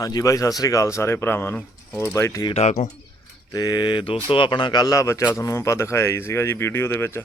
ਹਾਂਜੀ ਬਾਈ, ਸਤਿ ਸ੍ਰੀ ਅਕਾਲ ਸਾਰੇ ਭਰਾਵਾਂ ਨੂੰ। ਹੋਰ ਬਾਈ, ਠੀਕ ਠਾਕ ਹੋ? ਤੇ ਦੋਸਤੋ, ਆਪਣਾ ਕੱਲ ਆ ਬੱਚਾ ਤੁਹਾਨੂੰ ਆਪਾਂ ਦਿਖਾਇਆ ਹੀ ਸੀਗਾ ਜੀ ਵੀਡੀਓ ਦੇ ਵਿੱਚ।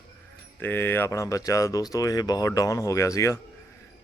ਤੇ ਆਪਣਾ ਬੱਚਾ ਦੋਸਤੋ, ਇਹ ਬਹੁਤ ਡਾਊਨ ਹੋ ਗਿਆ ਸੀਗਾ।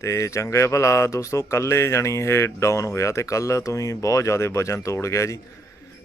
ਤੇ ਚੰਗਾ ਭਲਾ ਦੋਸਤੋ ਕੱਲੇ ਜਾਣੀ ਇਹ ਡਾਊਨ ਹੋਇਆ ਤੇ ਕੱਲ ਤੋਂ ਹੀ ਬਹੁਤ ਜ਼ਿਆਦਾ ਵਜਨ ਤੋੜ ਗਿਆ ਜੀ।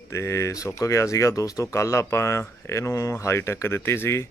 ਤੇ ਸੁੱਕ ਗਿਆ ਸੀਗਾ ਦੋਸਤੋ ਕੱਲ ਆਪਾਂ ਇਹਨੂੰ ਹਾਈ ਟੈਕ ਦਿੱਤੀ ਸੀ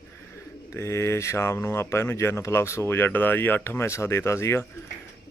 ਤੇ ਸ਼ਾਮ ਨੂੰ ਆਪਾਂ ਇਹਨੂੰ ਜਨ ਫਲਕਸ ਓਜੈਡ ਦਾ ਜੀ 8 ਮੈਸਾ ਦੇਤਾ ਸੀਗਾ।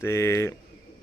ਤੇ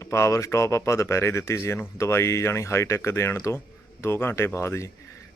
ਪਾਵਰ ਸਟਾਪ ਆਪਾਂ ਦੁਪਹਿਰੇ ਦਿੱਤੀ ਸੀ ਇਹਨੂੰ, ਦਵਾਈ ਜਾਨੀ ਹਾਈ ਟੈਕ ਦੇਣ ਤੋਂ 2 ਘੰਟੇ ਬਾਅਦ ਜੀ।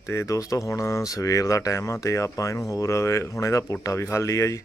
ਤੇ ਦੋਸਤੋ ਹੁਣ ਸਵੇਰ ਦਾ ਟਾਈਮ ਆ ਤੇ ਆਪਾਂ ਇਹਨੂੰ ਹੋਰ, ਹੁਣ ਇਹਦਾ ਪੋਟਾ ਵੀ ਖਾਲੀ ਆ ਜੀ।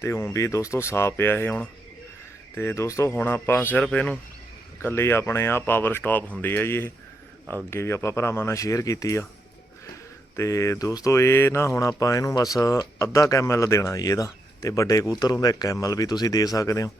ਤੇ ਹੁਣ ਵੀ ਦੋਸਤੋ ਸਾਫ਼ ਪਿਆ ਇਹ ਹੁਣ। ਤੇ ਦੋਸਤੋ ਹੁਣ ਆਪਾਂ ਸਿਰਫ ਇਹਨੂੰ ਇਕੱਲੇ ਆਪਣੇ ਆ ਪਾਵਰ ਸਟਾਪ ਹੁੰਦੀ ਆ ਜੀ ਇਹ। ਅੱਗੇ ਵੀ ਆਪਾਂ ਭਰਾਵਾਂ ਨਾਲ ਸ਼ੇਅਰ ਕੀਤੀ ਆ। ਤੇ ਦੋਸਤੋ ਇਹ ਨਾ ਹੁਣ ਆਪਾਂ ਇਹਨੂੰ ਬਸ ਅੱਧਾ ਕੈਮਲ ਦੇਣਾ ਜੀ ਇਹਦਾ। ਤੇ ਵੱਡੇ ਕੂਤਰ ਹੁੰਦਾ 1 ਐਮਐਲ ਵੀ ਤੁਸੀਂ ਦੇ ਸਕਦੇ ਹੋ।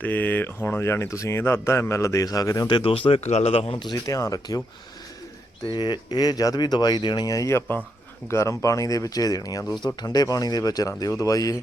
ਤੇ ਹੁਣ ਜਾਨੀ ਤੁਸੀਂ ਇਹਦਾ ਅੱਧਾ ਐਮਐਲ ਦੇ ਸਕਦੇ ਹੋ ਤੇ ਦੋਸਤੋ ਇੱਕ ਗੱਲ ਦਾ ਹੁਣ ਤੁਸੀਂ ਧਿਆਨ ਰੱਖਿਓ ਤੇ ਇਹ ਜਦ ਵੀ ਦਵਾਈ ਦੇਣੀ ਆ ਜੀ ਆਪਾਂ ਗਰਮ ਪਾਣੀ ਦੇ ਵਿੱਚ ਹੀ ਦੇਣੀ ਆ ਦੋਸਤੋ, ਠੰਡੇ ਪਾਣੀ ਦੇ ਵਿੱਚ ਨਾ ਦਿਓ ਦਵਾਈ ਇਹ।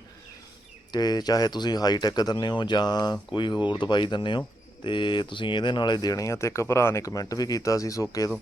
ਤੇ ਚਾਹੇ ਤੁਸੀਂ ਹਾਈ ਟੈਕ ਦਿੰਦੇ ਹੋ ਜਾਂ ਕੋਈ ਹੋਰ ਦਵਾਈ ਦਿੰਦੇ ਹੋ ਤੇ ਤੁਸੀਂ ਇਹਦੇ ਨਾਲ ਹੀ ਦੇਣੀ ਆ ਤੇ ਇੱਕ ਭਰਾ ਨੇ ਕਮੈਂਟ ਵੀ ਕੀਤਾ ਸੀ ਸੋਕੇ ਤੋਂ।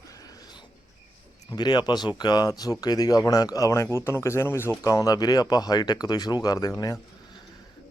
ਵੀਰੇ ਆਪਾਂ ਸੋਕਾ, ਸੋਕੇ ਦੀ ਆਪਣਾ, ਆਪਣੇ ਕਬੂਤਰ ਨੂੰ ਕਿਸੇ ਨੂੰ ਵੀ ਸੋਕਾ ਆਉਂਦਾ ਵੀਰੇ, ਆਪਾਂ ਹਾਈ ਟੈਕ ਤੋਂ ਹੀ ਸ਼ੁਰੂ ਕਰਦੇ ਹੁੰਨੇ ਆ।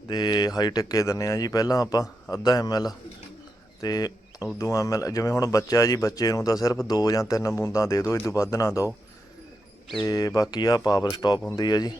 ਤੇ ਹਾਈ ਟੈਕ ਕੇ ਦਿੰਨੇ ਆ ਜੀ, ਪਹਿਲਾਂ ਆਪਾਂ ਅੱਧਾ ਐਮਐਲ ਤੇ ਉਦੋਂ ਐਮਐਲ ਜਿਵੇਂ ਹੁਣ ਬੱਚਾ ਜੀ, ਬੱਚੇ ਨੂੰ ਤਾਂ ਸਿਰਫ 2 ਜਾਂ 3 ਬੂੰਦਾਂ ਦੇ ਦਿਓ ਇਦੋਂ ਵੱਧ ਨਾ ਦਿਓ। ਤੇ ਬਾਕੀ ਆ ਪਾਵਰ ਸਟਾਪ ਹੁੰਦੀ ਆ ਜੀ।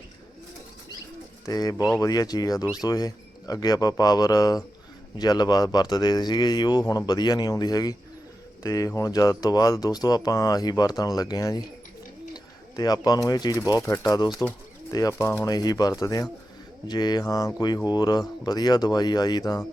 ਤੇ ਬਹੁਤ ਵਧੀਆ ਚੀਜ਼ ਆ ਦੋਸਤੋ ਇਹ। ਅੱਗੇ ਆਪਾਂ ਪਾਵਰ ਜੈਲ ਵਾ- ਵਰਤਦੇ ਸੀਗੇ ਜੀ, ਉਹ ਹੁਣ ਵਧੀਆ ਨਹੀਂ ਆਉਂਦੀ ਹੈਗੀ। ਤੇ ਹੁਣ ਜਦ ਤੋਂ ਬਾਅਦ ਦੋਸਤੋ ਆਪਾਂ ਆਹੀ ਵਰਤਣ ਲੱਗੇ ਆ ਜੀ। ਤੇ ਆਪਾਂ ਨੂੰ ਇਹ ਚੀਜ਼ ਬਹੁਤ ਫਿੱਟ ਆ ਦੋਸਤੋ। ਤੇ ਆਪਾਂ ਹੁਣ ਇਹੀ ਵਰਤਦੇ ਆ। ਜੇ ਹਾਂ ਕੋਈ ਹੋਰ ਵਧੀਆ ਦਵਾਈ ਆਈ ਤਾਂ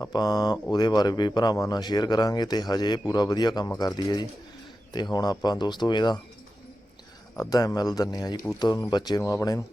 ਆਪਾਂ ਉਹਦੇ ਬਾਰੇ ਵੀ ਭਰਾਵਾਂ ਨਾਲ ਸ਼ੇਅਰ ਕਰਾਂਗੇ ਤੇ ਹਜੇ ਇਹ ਪੂਰਾ ਵਧੀਆ ਕੰਮ ਕਰਦੀ ਹੈ ਜੀ। ਤੇ ਹੁਣ ਆਪਾਂ ਦੋਸਤੋ ਇਹਦਾ ਅੱਧਾ ਐਮਐਲ ਦਿੰਨੇ ਆ ਜੀ ਕਬੂਤਰ ਨੂੰ, ਬੱਚੇ ਨੂੰ, ਆਪਣੇ ਨੂੰ।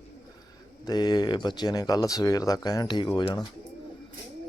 ਤੇ ਬੱਚੇ ਨੇ ਕੱਲ ਸਵੇਰ ਤੱਕ ਐਨ ਠੀਕ ਹੋ ਜਾਣਾ।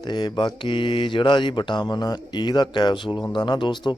ਤੇ ਬਾਕੀ ਜਿਹੜਾ ਜੀ ਵਿਟਾਮਿਨ ਈ e ਦਾ ਕੈਪਸੂਲ ਹੁੰਦਾ ਨਾ ਦੋਸਤੋ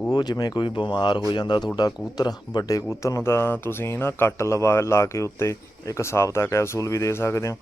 ਉਹ ਜਿਵੇਂ ਕੋਈ ਬਿਮਾਰ ਹੋ ਜਾਂਦਾ, ਤੁਹਾਡਾ ਕੂਤਰ ਵੱਡੇ ਕੂਤਰ ਨੂੰ ਤਾਂ ਤੁਸੀਂ ਨਾ ਕੱਟ ਲਵਾ, ਲਾ ਕੇ ਉੱਤੇ ਇੱਕ ਸਾਬਤਾ ਕੈਪਸੂਲ ਵੀ ਦੇ ਸਕਦੇ ਹੋ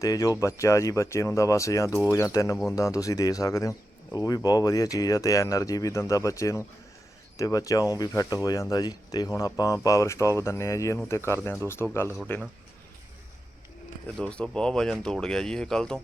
ਤੇ ਜੋ ਬੱਚਾ ਜੀ, ਬੱਚੇ ਨੂੰ ਤਾਂ ਬਸ ਜਾਂ ਦੋ ਜਾਂ ਤਿੰਨ ਬੂੰਦਾਂ ਤੁਸੀਂ ਦੇ ਸਕਦੇ ਹੋ। ਉਹ ਵੀ ਬਹੁਤ ਵਧੀਆ ਚੀਜ਼ ਆ ਤੇ એનર્ਜੀ ਵੀ ਦਿੰਦਾ ਬੱਚੇ ਨੂੰ ਤੇ ਬੱਚਾ ਉਂ ਵੀ ਫਿੱਟ ਹੋ ਜਾਂਦਾ ਜੀ। ਤੇ ਹੁਣ ਆਪਾਂ ਪਾਵਰ ਸਟਾਪ ਦੰਨੇ ਆ ਜੀ ਇਹਨੂੰ ਤੇ ਕਰਦੇ ਆ ਦੋਸਤੋ ਗੱਲ ਤੁਹਾਡੇ ਨਾਲ। ਤੇ ਦੋਸਤੋ ਬਹੁਤ ਵਜਨ ਤੋੜ ਗਿਆ ਜੀ ਇਹ ਕੱਲ ਤੋਂ।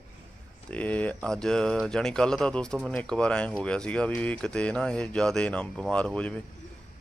ਤੇ ਅੱਜ ਜਾਣੀ ਕੱਲ ਤਾਂ ਦੋਸਤੋ ਮੈਨੂੰ ਇੱਕ ਵਾਰ ਐ ਹੋ ਗਿਆ ਸੀਗਾ ਵੀ ਕਿਤੇ ਨਾ ਇਹ ਜ਼ਿਆਦੇ ਨਾ ਬਿਮਾਰ ਹੋ ਜਾਵੇ।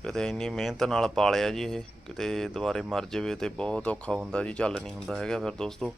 ਕਿਤੇ ਇੰਨੀ ਮਿਹਨਤ ਨਾਲ ਪਾਲਿਆ ਜੀ ਇਹ, ਕਿਤੇ ਦੁਬਾਰੇ ਮਰ ਜਾਵੇ ਤੇ ਬਹੁਤ ਔਖਾ ਹੁੰਦਾ ਜੀ, ਚੱਲ ਨਹੀਂ ਹੁੰਦਾ ਹੈਗਾ ਫਿਰ ਦੋਸਤੋ।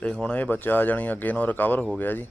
ਤੇ ਹੁਣ ਇਹ ਬੱਚਾ ਜਾਣੀ ਅੱਗੇ ਨੂੰ ਰਿਕਵਰ ਹੋ ਗਿਆ ਜੀ।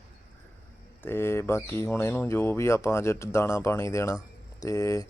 ਤੇ ਬਾਕੀ ਹੁਣ ਇਹਨੂੰ ਜੋ ਵੀ ਆਪਾਂ ਅੱਜ ਦਾਣਾ ਪਾਣੀ ਦੇਣਾ ਤੇ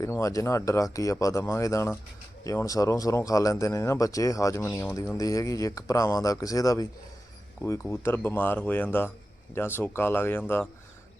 ਇਹਨੂੰ ਅੱਜ ਨਾ ਅੱਡ ਰੱਖ ਕੇ ਆਪਾਂ ਦਵਾਂਗੇ ਦਾਣਾ। ਜੇ ਹੁਣ ਸਰੋਂ ਸਰੋਂ ਖਾ ਲੈਂਦੇ ਨੇ ਨਾ ਬੱਚੇ, ਹਾਜ਼ਮ ਨਹੀਂ ਆਉਂਦੀ ਹੁੰਦੀ ਹੈਗੀ। ਜੇ ਇੱਕ ਭਰਾਵਾਂ ਦਾ ਕਿਸੇ ਦਾ ਵੀ ਕੋਈ ਕਬੂਤਰ ਬਿਮਾਰ ਹੋ ਜਾਂਦਾ ਜਾਂ ਸੋਕਾ ਲੱਗ ਜਾਂਦਾ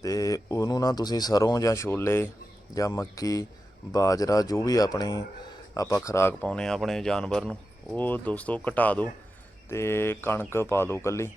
ਤੇ ਉਹਨੂੰ ਨਾ ਤੁਸੀਂ ਸਰੋਂ ਜਾਂ ਛੋਲੇ ਜਾਂ ਮੱਕੀ, ਬਾਜਰਾ, ਜੋ ਵੀ ਆਪਣੀ ਆਪਾਂ ਖੁਰਾਕ ਪਾਉਨੇ ਆ ਆਪਣੇ ਜਾਨਵਰ ਨੂੰ, ਉਹ ਦੋਸਤੋ ਘਟਾ ਦਿਓ ਤੇ ਕਣਕ ਪਾ ਦਿਓ ਕੱਲੀ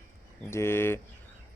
ਜੇ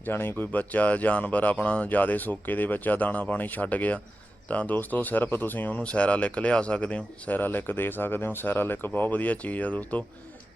ਜਾਣੀ ਕੋਈ ਬੱਚਾ ਜਾਨਵਰ ਆਪਣਾ ਜਿਆਦੇ ਸੋਕੇ ਦੇ ਬੱਚਾ ਦਾਣਾ ਪਾਣੀ ਛੱਡ ਗਿਆ, ਤਾਂ ਦੋਸਤੋ ਸਿਰਫ ਤੁਸੀਂ ਉਹਨੂੰ ਸੈਰਾ ਸੈਰਾਲਿਕ ਲਿਆ ਸਕਦੇ ਹੋ ਸੈਰਾ ਸੈਰਾਲਿਕ ਦੇ ਸਕਦੇ ਹੋ ਸੈਰਾ ਸੈਰਾਲਿਕ ਬਹੁਤ ਵਧੀਆ ਚੀਜ਼ ਆ ਦੋਸਤੋ।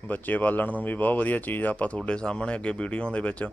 ਬੱਚੇ ਪਾਲਣ ਨੂੰ ਵੀ ਬਹੁਤ ਵਧੀਆ ਚੀਜ਼ ਆਪਾਂ ਤੁਹਾਡੇ ਸਾਹਮਣੇ ਅੱਗੇ ਵੀਡੀਓ ਦੇ ਵਿੱਚ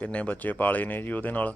ਕਿੰਨੇ ਬੱਚੇ ਪਾਲੇ ਨੇ ਜੀ ਉਹਦੇ ਨਾਲ।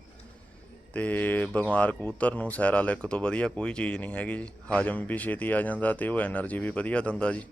ਤੇ ਬਿਮਾਰ ਕਬੂਤਰ ਨੂੰ ਸੈਰਾਲਿਕ ਤੋਂ ਵਧੀਆ ਕੋਈ ਚੀਜ਼ ਨਹੀਂ ਹੈਗੀ ਜੀ। ਹਾਜਮ ਵੀ ਛੇਤੀ ਆ ਜਾਂਦਾ ਤੇ ਉਹ એનર્ਜੀ ਵੀ ਵਧੀਆ ਦਿੰਦਾ ਜੀ।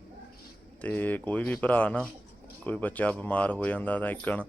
ਤੇ ਕੋਈ ਵੀ ਭਰਾ ਨਾ, ਕੋਈ ਬੱਚਾ ਬਿਮਾਰ ਹੋ ਜਾਂਦਾ ਤਾਂ ਇੱਕਣ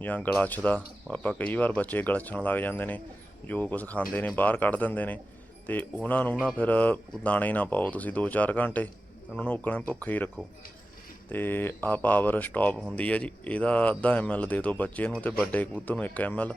ਜਾਂ ਗਲਾਛਦਾ ਆਪਾਂ ਕਈ ਵਾਰ ਬੱਚੇ ਗਲਛਣ ਲੱਗ ਜਾਂਦੇ ਨੇ, ਜੋ ਕੁਝ ਖਾਂਦੇ ਨੇ ਬਾਹਰ ਕੱਢ ਦਿੰਦੇ ਨੇ। ਤੇ ਉਹਨਾਂ ਨੂੰ ਨਾ ਫਿਰ ਦਾਣੇ ਨਾ ਪਾਓ ਤੁਸੀਂ 2-4 ਘੰਟੇ, ਉਹਨਾਂ ਨੂੰ ਉਕਣੇ ਭੁੱਖੇ ਹੀ ਰੱਖੋ। ਤੇ ਆ ਪਾਵਰ ਸਟਾਪ ਹੁੰਦੀ ਹੈ ਜੀ। ਇਹਦਾ ਅੱਧਾ ਐਮਐਲ ਦੇ ਦਿਓ ਬੱਚੇ ਨੂੰ ਤੇ ਵੱਡੇ ਕਬੂਤਰ ਨੂੰ 1 ਐਮਐਲ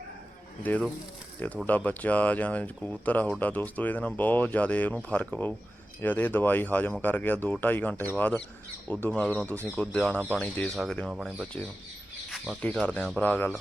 ਦੇ ਦਿਓ ਤੇ ਤੁਹਾਡਾ ਬੱਚਾ ਜਾਂ ਕਬੂਤਰ ਆ ਤੁਹਾਡਾ ਦੋਸਤੋ, ਇਹਦੇ ਨਾਲ ਬਹੁਤ ਜ਼ਿਆਦਾ ਉਹਨੂੰ ਫ਼ਰਕ ਪਊ। ਜਦ ਇਹ ਦਵਾਈ ਹਾਜ਼ਮ ਕਰ ਗਿਆ 2-2.5 ਘੰਟੇ ਬਾਅਦ, ਉਦੋਂ ਮਗਰੋਂ ਤੁਸੀਂ ਕੋਈ ਦਾਣਾ ਪਾਣੀ ਦੇ ਸਕਦੇ ਹੋ ਆਪਣੇ ਬੱਚੇ ਨੂੰ। ਬਾਕੀ ਕਰਦੇ ਆਂ ਭਰਾ ਗੱਲ।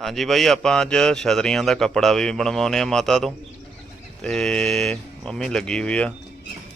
ਹਾਂਜੀ ਬਾਈ, ਆਪਾਂ ਅੱਜ ਛਤਰੀਆਂ ਦਾ ਕੱਪੜਾ ਵੀ ਬਣਵਾਉਨੇ ਆ ਮਾਤਾ ਤੋਂ। ਤੇ ਮੰਮੀ ਲੱਗੀ ਹੋਈ ਆ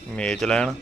ਮੇਚ ਲੈਣ।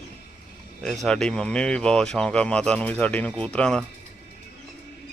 ਤੇ ਸਾਡੀ ਮੰਮੀ ਵੀ ਬਹੁਤ ਸ਼ੌਂਕ ਆ, ਮਾਤਾ ਨੂੰ ਵੀ ਸਾਡੀ ਨੂੰ ਕੂਤਰਾਂ ਦਾ।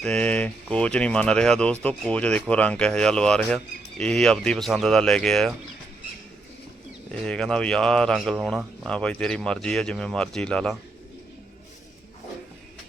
ਤੇ ਕੋਚ ਨਹੀਂ ਮੰਨ ਰਿਹਾ ਦੋਸਤੋ, ਕੋਚ ਦੇਖੋ ਰੰਗ ਕਿਹੋ ਜਿਹਾ ਲਵਾ ਰਿਹਾ, ਇਹੀ ਆਪਦੀ ਪਸੰਦ ਦਾ ਲੈ ਕੇ ਆਇਆ। ਇਹ ਕਹਿੰਦਾ ਵੀ ਆਹ ਰੰਗ ਲਾਉਣਾ ਆ ਭਾਈ ਤੇਰੀ ਮਰਜ਼ੀ ਆ, ਜਿਵੇਂ ਮਰਜ਼ੀ ਲਾ ਲਾ।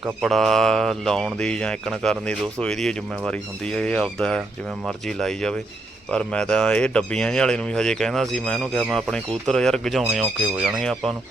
ਕੱਪੜਾ ਲਾਉਣ ਦੀ ਜਾਂ ਇੱਕਣ ਕਰਨ ਦੀ ਦੋਸਤੋ, ਇਹਦੀ ਜ਼ਿੰਮੇਵਾਰੀ ਹੁੰਦੀ ਹੈ ਇਹ ਆਪਦਾ ਜਿਵੇਂ ਮਰਜ਼ੀ ਲਾਈ ਜਾਵੇ। ਪਰ ਮੈਂ ਤਾਂ ਇਹ ਡੱਬੀਆਂ ਜਿਹੇ ਵਾਲੇ ਨੂੰ ਵੀ ਹਜੇ ਕਹਿੰਦਾ ਸੀ, ਮੈਂ ਇਹਨੂੰ ਕਿਹਾ ਮੈਂ ਆਪਣੇ ਕੂਤਰ ਯਾਰ ਗਜਾਉਣੇ ਔਖੇ ਹੋ ਜਾਣਗੇ ਆਪਾਂ ਨੂੰ।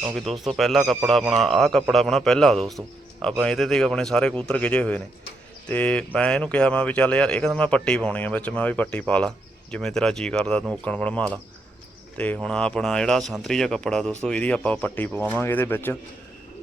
ਕਿਉਂਕਿ ਦੋਸਤੋ, ਪਹਿਲਾ ਕੱਪੜਾ ਆਪਣਾ, ਆਹ ਕੱਪੜਾ ਆਪਣਾ ਪਹਿਲਾ ਦੋਸਤੋ। ਆਪਾਂ ਇਹਦੇ ਤੇ ਆਪਣੇ ਸਾਰੇ ਕੂਤਰ ਗਿਜੇ ਹੋਏ ਨੇ। ਤੇ ਮੈਂ ਇਹਨੂੰ ਕਿਹਾ, ਮੈਂ ਵੀ ਚੱਲ ਯਾਰ, ਇਹ ਕਹਿੰਦਾ ਮੈਂ ਪੱਟੀ ਪਾਉਣੀ ਆ, ਵਿੱਚ ਮੈਂ ਵੀ ਪੱਟੀ ਪਾ ਲਾ। ਜਿਵੇਂ ਤੇਰਾ ਜੀ ਕਰਦਾ, ਤੂੰ ਉੱਕਣ ਬਣਵਾ ਲਾ। ਤੇ ਹੁਣ ਆਪਣਾ ਜਿਹੜਾ ਸੰਤਰੀ ਜਿਹਾ ਕੱਪੜਾ ਦੋਸਤੋ, ਇਹਦੀ ਆਪਾਂ ਪੱਟੀ ਪਵਾਵਾਂਗੇ ਇਹਦੇ ਵਿੱਚ।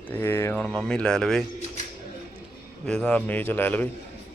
ਤੇ ਹੁਣ ਮੰਮੀ ਲੈ ਲਵੇ। ਇਹਦਾ ਮੇਚ ਲੈ ਲਵੇ।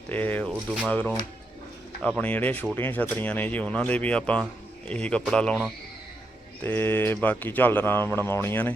ਤੇ ਉਦੋਂ ਮਗਰੋਂ ਆਪਣੀ ਜਿਹੜੀਆਂ ਛੋਟੀਆਂ ਛਤਰੀਆਂ ਨੇ ਜੀ, ਉਹਨਾਂ ਦੇ ਵੀ ਆਪਾਂ ਇਹੀ ਕੱਪੜਾ ਲਾਉਣਾ। ਤੇ ਬਾਕੀ ਝਾਲਰਾਂ ਬਣਵਾਉਣੀਆਂ ਨੇ।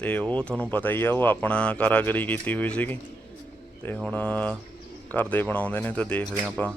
ਤੇ ਉਹ ਤੁਹਾਨੂੰ ਪਤਾ ਹੀ ਆ, ਉਹ ਆਪਣਾ ਕਾਰਾਗਰੀ ਕੀਤੀ ਹੋਈ ਸੀਗੀ। ਤੇ ਹੁਣ ਘਰ ਦੇ ਬਣਾਉਂਦੇ ਨੇ ਤੇ ਦੇਖਦੇ ਹਾਂ ਆਪਾਂ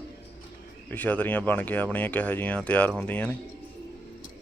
ਵੀ ਛਤਰੀਆਂ ਬਣ ਕੇ ਆਪਣੀਆਂ ਕਿਹੋ ਜਿਹੀਆਂ ਤਿਆਰ ਹੁੰਦੀਆਂ ਨੇ।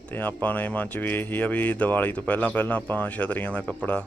ਤੇ ਆਪਾਂ ਨੇ ਮਨ ਚ ਵੀ ਇਹੀ ਆ ਵੀ ਦੀਵਾਲੀ ਤੋਂ ਪਹਿਲਾਂ ਪਹਿਲਾਂ ਆਪਾਂ ਛਤਰੀਆਂ ਦਾ ਕੱਪੜਾ,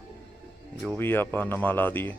ਜੋ ਵੀ ਆਪਾਂ ਨਵਾਂ ਲਾ ਦਈਏ।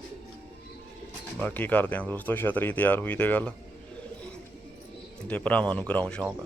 ਬਾਕੀ ਕਰਦੇ ਹਾਂ ਦੋਸਤੋ, ਛਤਰੀ ਤਿਆਰ ਹੋਈ ਤੇ ਗੱਲ। ਤੇ ਭਰਾਵਾਂ ਨੂੰ ਕਰਾਉਂ ਸ਼ੌਂਕ। ਆ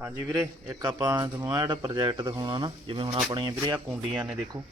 ਹਾਂਜੀ ਵੀਰੇ, ਇੱਕ ਆਪਾਂ ਤੁਹਾਨੂੰ ਆ ਜਿਹੜਾ ਪ੍ਰੋਜੈਕਟ ਦਿਖਾਉਣਾ ਨਾ, ਜਿਵੇਂ ਹੁਣ ਆਪਣੀਆਂ ਵੀਰੇ ਆ ਕੁੰਡੀਆਂ ਨੇ ਦੇਖੋ।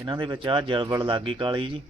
ਇਹਨਾਂ ਦੇ ਵਿੱਚ ਆ ਜਲਬਲ ਗਈ ਕਾਲੀ ਜੀ।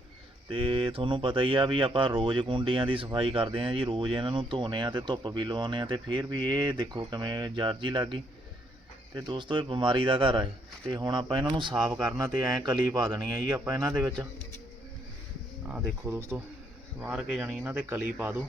ਤੇ ਤੁਹਾਨੂੰ ਪਤਾ ਹੀ ਆ ਵੀ ਆਪਾਂ ਰੋਜ਼ ਕੁੰਡੀਆਂ ਦੀ ਸਫ਼ਾਈ ਕਰਦੇ ਆ ਜੀ, ਰੋਜ਼ ਇਹਨਾਂ ਨੂੰ ਧੋਨੇ ਆ ਤੇ ਧੁੱਪ ਵੀ ਲਵਾਉਂਦੇ ਆ ਤੇ ਫਿਰ ਵੀ ਇਹ ਦੇਖੋ ਕਿਵੇਂ ਜਰਜੀ ਗਈ। ਤੇ ਦੋਸਤੋ, ਇਹ ਬਿਮਾਰੀ ਦਾ ਘਰ ਆ ਇਹ। ਤੇ ਹੁਣ ਆਪਾਂ ਇਹਨਾਂ ਨੂੰ ਸਾਫ਼ ਕਰਨਾ ਤੇ ਐਂ ਕਲੀ ਪਾ ਦੇਣੀ ਆ ਜੀ ਆਪਾਂ ਇਹਨਾਂ ਦੇ ਵਿੱਚ। ਆ ਦੇਖੋ ਦੋਸਤੋ, ਮਾਰ ਕੇ ਜਾਣੀ ਇਹਨਾਂ ਤੇ ਕਲੀ ਪਾ ਦਿਓ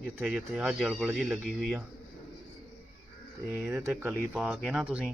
ਜਿੱਥੇ ਜਿੱਥੇ ਆ ਜਲਬਲ ਜੀ ਲੱਗੀ ਹੋਈ ਆ। ਤੇ ਇਹਦੇ ਤੇ ਕਲੀ ਪਾ ਕੇ ਨਾ ਤੁਸੀਂ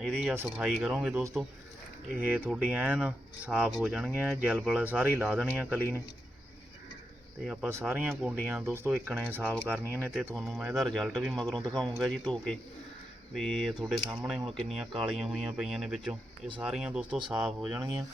ਇਹਦੀ ਜਾਂ ਸਫ਼ਾਈ ਕਰੋਗੇ ਦੋਸਤੋ। ਇਹ ਤੁਹਾਡੀ ਐਨ ਸਾਫ਼ ਹੋ ਜਾਣਗੀਆਂ ਜਲਬਲ ਸਾਰੀ ਲਾ ਦੇਣੀ ਆ ਕਲੀ ਨੇ। ਤੇ ਆਪਾਂ ਸਾਰੀਆਂ ਕੁੰਡੀਆਂ ਦੋਸਤੋ ਇੱਕਣੇ ਸਾਫ਼ ਕਰਨੀਆਂ ਨੇ ਤੇ ਤੁਹਾਨੂੰ ਮੈਂ ਇਹਦਾ ਰਿਜ਼ਲਟ ਵੀ ਮਗਰੋਂ ਦਿਖਾਉਂਗਾ ਜੀ ਧੋ ਕੇ, ਵੀ ਇਹ ਤੁਹਾਡੇ ਸਾਹਮਣੇ ਹੁਣ ਕਿੰਨੀਆਂ ਕਾਲੀਆਂ ਹੋਈਆਂ ਪਈਆਂ ਨੇ ਵਿੱਚੋਂ। ਇਹ ਸਾਰੀਆਂ ਦੋਸਤੋ ਸਾਫ਼ ਹੋ ਜਾਣਗੀਆਂ।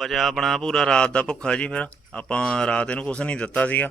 ਵਜਾ ਆਪਣਾ ਪੂਰਾ ਰਾਤ ਦਾ ਭੁੱਖਾ ਜੀ ਫਿਰ। ਆਪਾਂ ਰਾਤ ਇਹਨੂੰ ਕੁਝ ਨਹੀਂ ਦਿੱਤਾ ਸੀਗਾ।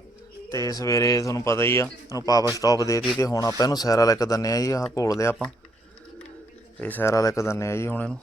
ਤੇ ਸਵੇਰੇ ਤੁਹਾਨੂੰ ਪਤਾ ਹੀ ਆ, ਇਹਨੂੰ ਪਾਵਰ ਸਟਾਪ ਦੇਤੀ ਤੇ ਹੁਣ ਆਪਾਂ ਇਹਨੂੰ ਸੈਰਾ ਕੇ ਦਿੰਨੇ ਆ ਜੀ, ਆਹ ਘੋਲ ਲਿਆ ਆਪਾਂ। ਤੇ ਸੈਰਾ ਕੇ ਦਿੰਨੇ ਆ ਜੀ ਹੁਣ ਇਹਨੂੰ।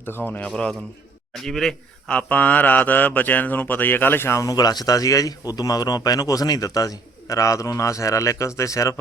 ਦਿਖਾਉਨੇ ਆ ਭਰਾ ਤੁਹਾਨੂੰ। ਹਾਂਜੀ ਵੀਰੇ, ਆਪਾਂ ਰਾਤ ਬੱਚਿਆਂ ਨੇ ਤੁਹਾਨੂੰ ਪਤਾ ਹੀ ਹੈ ਕੱਲ ਸ਼ਾਮ ਨੂੰ ਗਲਾਚਤਾ ਸੀਗਾ ਜੀ। ਉਦੋਂ ਮਗਰੋਂ ਆਪਾਂ ਇਹਨੂੰ ਕੁਝ ਨਹੀਂ ਦਿੱਤਾ ਸੀ। ਰਾਤ ਨੂੰ ਨਾ ਸੈਰਾ ਲਿਕ ਤੇ ਸਿਰਫ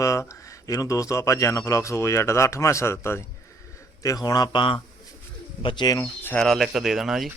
ਇਹਨੂੰ ਦੋਸਤੋ ਆਪਾਂ ਜਨ ਫਲੌਕਸ ਹੋ ਜੱਟ ਦਾ 8ਵਾਂ ਹਿੱਸਾ ਦਿੱਤਾ ਸੀ। ਤੇ ਹੁਣ ਆਪਾਂ ਬੱਚੇ ਨੂੰ ਸੈਰਾ ਲਿਕ ਦੇ ਦੇਣਾ ਜੀ।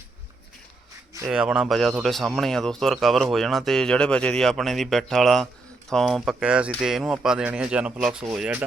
ਤੇ ਆਪਣਾ ਬਜਾ ਤੁਹਾਡੇ ਸਾਹਮਣੇ ਆ ਦੋਸਤੋ ਰਿਕਵਰ ਹੋ ਜਾਣਾ ਤੇ ਜਿਹੜੇ ਬੱਚੇ ਦੀ ਆਪਣੇ ਦੀ ਬੈਠ ਵਾਲਾ ਥਾਂ ਪੱਕਿਆ ਸੀ ਤੇ ਇਹਨੂੰ ਆਪਾਂ ਦੇਣੀ ਹੈ ਜਨ ਫਲਕਸ ਹੋ ਜੈਡ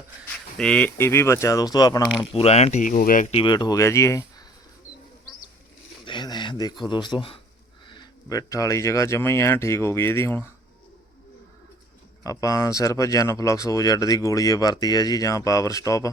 ਤੇ ਇਹ ਵੀ ਬੱਚਾ ਦੋਸਤੋ ਆਪਣਾ ਹੁਣ ਪੂਰਾ ਐਨ ਠੀਕ ਹੋ ਗਿਆ ਐਕਟੀਵੇਟ ਹੋ ਗਿਆ ਜੀ ਇਹ। ਦੇ- ਦੇਖੋ ਦੋਸਤੋ ਬੈਠ ਵਾਲੀ ਜਗ੍ਹਾ ਜਮਾਂ ਹੀ ਐਨ ਠੀਕ ਹੋ ਗਈ ਇਹਦੀ ਹੁਣ। ਆਪਾਂ ਸਿਰਫ ਜੈਨਫਲਕਸ ਫਲਕਸ ਹੋ ਦੀ ਗੋਲੀ ਵਰਤੀ ਹੈ ਜੀ, ਜਾਂ ਪਾਵਰ ਸਟਾਪ।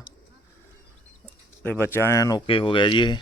ਤੇ ਬੱਚਾ ਐਨ ਓਕੇ ਹੋ ਗਿਆ ਜੀ ਇਹ।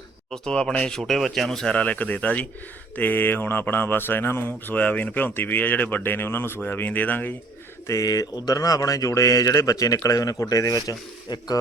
ਦੋਸਤੋ, ਆਪਣੇ ਛੋਟੇ ਬੱਚਿਆਂ ਨੂੰ ਸੈਰਾ ਲਿਕ ਦੇਤਾ ਜੀ। ਤੇ ਹੁਣ ਆਪਣਾ ਬਸ ਇਹਨਾਂ ਨੂੰ ਸੋਇਆਬੀਨ ਭਿਉਂਤੀ ਵੀ ਹੈ ਜਿਹੜੇ ਵੱਡੇ ਨੇ ਉਹਨਾਂ ਨੂੰ ਸੋਇਆਬੀਨ ਦੇ ਦਾਂਗੇ ਜੀ। ਤੇ ਉਧਰ ਨਾ ਆਪਣੇ ਜੋੜੇ ਜਿਹੜੇ ਬੱਚੇ ਨਿਕਲੇ ਹੋਏ ਨੇ ਖੁੱਡੇ ਦੇ ਵਿੱਚ, ਇੱਕ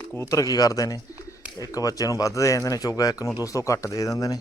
ਕਬੂਤਰ ਕੀ ਕਰਦੇ ਨੇ ਇੱਕ ਬੱਚੇ ਨੂੰ ਵੱਧ ਦੇ ਦਿੰਦੇ ਨੇ, ਚੋਗਾ ਇੱਕ ਨੂੰ ਦੋਸਤੋ ਘੱਟ ਦੇ ਦਿੰਦੇ ਨੇ।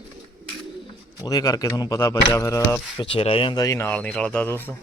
ਉਹਦੇ ਕਰਕੇ ਤੁਹਾਨੂੰ ਪਤਾ ਬੱਚਾ ਫਿਰ ਪਿੱਛੇ ਰਹਿ ਜਾਂਦਾ ਜੀ, ਨਾਲ ਨਹੀਂ ਰਲਦਾ ਦੋਸਤੋ।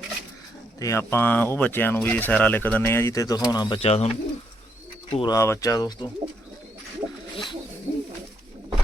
ਤੇ ਆਪਾਂ ਉਹ ਬੱਚਿਆਂ ਨੂੰ ਵੀ ਸੈਰਾ ਲਿਖ ਦਿੰਨੇ ਆ ਜੀ ਤੇ ਦਿਖਾਉਣਾ ਬੱਚਾ ਤੁਹਾਨੂੰ। ਪੂਰਾ ਬੱਚਾ ਦੋਸਤੋ।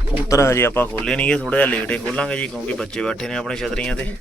ਕਬੂਤਰ ਹਜੇ ਆਪਾਂ ਖੋਲੇ ਨਹੀਂਗੇ ਥੋੜਾ ਜਿਹਾ ਲੇਟ ਹੀ ਖੋਲਾਂਗੇ ਜੀ, ਕਿਉਂਕਿ ਬੱਚੇ ਬੈਠੇ ਨੇ ਆਪਣੇ ਛਤਰੀਆਂ ਤੇ।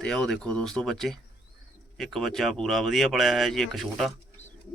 ਤੇ ਆਓ ਦੇਖੋ ਦੋਸਤੋ ਬੱਚੇ, ਇੱਕ ਬੱਚਾ ਪੂਰਾ ਵਧੀਆ ਪਲਿਆ ਹੈ ਜੀ, ਇੱਕ ਛੋਟਾ।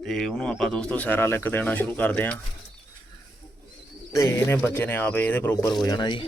ਤੇ ਉਹਨੂੰ ਆਪਾਂ ਦੋਸਤੋ ਸੈਰਾ ਲਿਖ ਦੇਣਾ ਸ਼ੁਰੂ ਕਰਦੇ ਆਂ ਤੇ ਇਹਨੇ ਬੱਚੇ ਨੇ ਆਪੇ ਇਹਦੇ ਬਰੋਬਰ ਹੋ ਜਾਣਾ ਜੀ।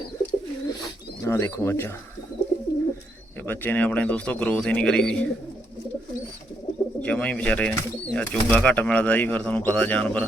ਆਹ ਦੇਖੋ ਬੱਚਾ। ਇਹ ਬੱਚੇ ਨੇ ਆਪਣੇ ਦੋਸਤੋ ਗਰੋਥ ਹੀ ਨਹੀਂ ਕਰੀ ਵੀ ਜਮਾਂ ਹੀ ਵਿਚਾਰੇ ਨੇ। ਜਾਂ ਚੋਗਾ ਘੱਟ ਮਿਲਦਾ ਜੀ, ਫਿਰ ਤੁਹਾਨੂੰ ਪਤਾ ਜਾਨਵਰ।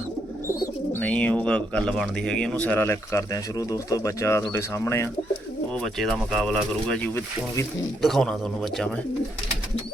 ਨਹੀਂ, ਉਹ ਗੱਲ ਬਣਦੀ ਹੈਗੀ। ਇਹਨੂੰ ਸੈਰਾ ਲੈਕ ਕਰਦੇ ਆ ਸ਼ੁਰੂ। ਦੋਸਤੋ, ਬੱਚਾ ਤੁਹਾਡੇ ਸਾਹਮਣੇ ਆ। ਉਹ ਬੱਚੇ ਦਾ ਮੁਕਾਬਲਾ ਕਰੂਗਾ ਜੀ। ਉਹ ਵੀ ਉਹ ਵੀ ਦਿਖਾਉਣਾ ਤੁਹਾਨੂੰ ਬੱਚਾ ਮੈਂ।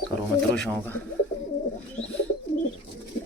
ਕਰੋ ਮਿੱਤਰੋ ਸ਼ੌਂਕ।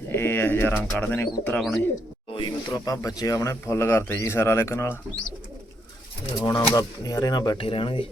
ਇਹ ਇਹ ਜਿਹਾ ਰੰਗ ਕੱਢਦੇ ਨੇ ਕਬੂਤਰ ਆਪਣੇ। ਕੋਈ ਜੀ ਮਿੱਤਰੋ ਆਪਾਂ ਬੱਚੇ ਆਪਣੇ ਫੁੱਲ ਕਰਤੇ ਜੀ ਸਾਰਾ ਲਿਕ ਨਾਲ। ਤੇ ਹੁਣ ਉਹਦਾ ਨਿਆਰੇ ਨਾਲ ਬੈਠੇ ਰਹਿਣਗੇ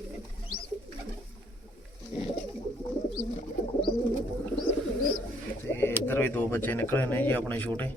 ਤੇ ਇੱਧਰ ਵੀ ਦੋ ਬੱਚੇ ਨਿਕਲੇ ਨੇ ਜੀ ਆਪਣੇ ਛੋਟੇ।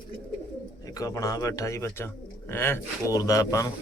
ਇੱਕ ਆਪਣਾ ਬੈਠਾ ਜੀ ਬੱਚਾ। ਹੈ ਕੋਰਦਾ ਆਪਾਂ ਨੂੰ।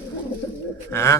ਹੈ?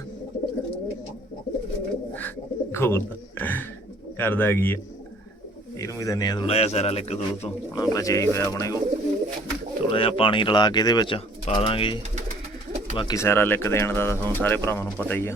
ਕੋਰਦਾ ਕਰਦਾ ਕੀ ਹੈ ਇਹਨੂੰ ਵੀ ਦਿੰਨੇ ਆ ਥੋੜਾ ਜਿਹਾ ਸਾਰਾ ਲਿਕ ਦੋ ਤੋਂ। ਹੁਣ ਬਚਿਆ ਹੀ ਹੋਇਆ ਆਪਣੇ ਕੋਲ। ਥੋੜਾ ਜਿਹਾ ਪਾਣੀ ਰਲਾ ਕੇ ਇਹਦੇ ਵਿੱਚ ਪਾ ਦਾਂਗੇ ਜੀ। ਬਾਕੀ ਸਾਰਾ ਲਿਕ ਦੇਣ ਦਾ ਤਾਂ ਤੁਹਾਨੂੰ ਸਾਰੇ ਭਰਾਵਾਂ ਨੂੰ ਪਤਾ ਹੀ ਆ।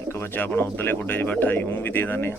ਇੱਕ ਬੱਚਾ ਆਪਣਾ ਉਧਰਲੇ ਗੁੱਡੇ 'ਚ ਬੈਠਾ ਜੀ ਉਹ ਵੀ ਦੇ ਦਿੰਨੇ ਆ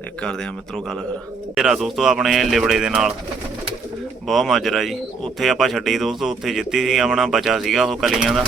ਤੇ ਕਰਦੇ ਆ ਮਿੱਤਰੋ ਗੱਲ ਫਿਰ। ਤੇਰਾ ਦੋਸਤੋ ਆਪਣੇ ਲਿਬੜੇ ਦੇ ਨਾਲ। ਬਹੁਤ ਮਾਜਰਾ ਜੀ। ਉੱਥੇ ਆਪਾਂ ਛੱਡੀ ਦੋਸਤੋ, ਉੱਥੇ ਜਿੱਤੀ ਸੀ, ਆਪਣਾ ਬਚਾ ਸੀਗਾ ਉਹ ਕਲੀਆਂ ਦਾ।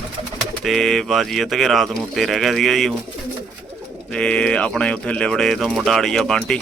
ਤੇ ਬਾਜੀ ਜਿੱਤ ਕੇ ਰਾਤ ਨੂੰ ਉੱਤੇ ਰਹਿ ਗਿਆ ਸੀਗਾ ਜੀ ਉਹ। ਤੇ ਆਪਣੇ ਉੱਥੇ ਲਿਬੜੇ ਤੋਂ ਮੁੰਡਾੜੀ ਆ ਬੰਟੀ।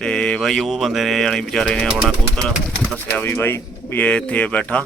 ਤੇ ਬਾਈ ਉਹ ਬੰਦੇ ਨੇ ਜਾਣੀ ਵਿਚਾਰੇ ਨੇ ਆਪਣਾ ਕਬੂਤਰ ਦੱਸਿਆ ਵੀ ਬਾਈ ਵੀ ਇਹ ਇੱਥੇ ਬੈਠਾ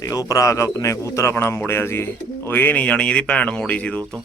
ਤੇ ਉਹ ਭਰਾ ਆਪਣੇ ਕਬੂਤਰ ਆਪਣਾ ਮੋੜਿਆ ਸੀ ਉਹ ਇਹ ਨਹੀਂ ਜਾਣੀ ਇਹਦੀ ਭੈਣ ਮੋੜੀ ਸੀ ਦੋਸਤੋ।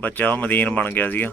ਬੱਚਾ ਉਹ ਮਦੀਨ ਬਣ ਗਿਆ ਸੀਗਾ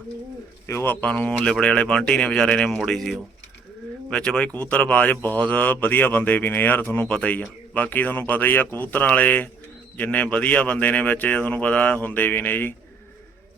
ਤੇ ਉਹ ਆਪਾਂ ਨੂੰ ਲਿਬੜੇ ਵਾਲੇ ਬਾਂਟੀ ਨੇ ਵਿਚਾਰੇ ਨੇ ਮੋੜੀ ਸੀ ਉਹ। ਵਿੱਚ ਬਾਈ ਕਬੂਤਰਬਾਜ਼ ਬਹੁਤ ਵਧੀਆ ਬੰਦੇ ਵੀ ਨੇ ਯਾਰ, ਤੁਹਾਨੂੰ ਪਤਾ ਹੀ ਆ। ਬਾਕੀ ਤੁਹਾਨੂੰ ਪਤਾ ਹੀ ਆ ਕਬੂਤਰਾਂ ਵਾਲੇ ਜਿੰਨੇ ਵਧੀਆ ਬੰਦੇ ਨੇ ਵਿੱਚ, ਤੁਹਾਨੂੰ ਪਤਾ ਹੁੰਦੇ ਵੀ ਨੇ ਜੀ।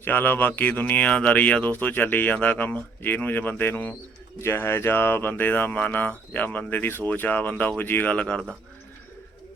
ਚੱਲ ਬਾਕੀ ਦੁਨੀਆਦਾਰੀ ਆ ਦੋਸਤੋ, ਚੱਲੀ ਜਾਂਦਾ ਕੰਮ। ਜਿਹਨੂੰ ਜੇ ਬੰਦੇ ਨੂੰ ਜਿਹੇ ਜਾਂ ਬੰਦੇ ਦਾ ਮਨ ਆ, ਜਾਂ ਬੰਦੇ ਦੀ ਸੋਚ ਆ, ਬੰਦਾ ਉਹ ਜੀ ਗੱਲ ਕਰਦਾ।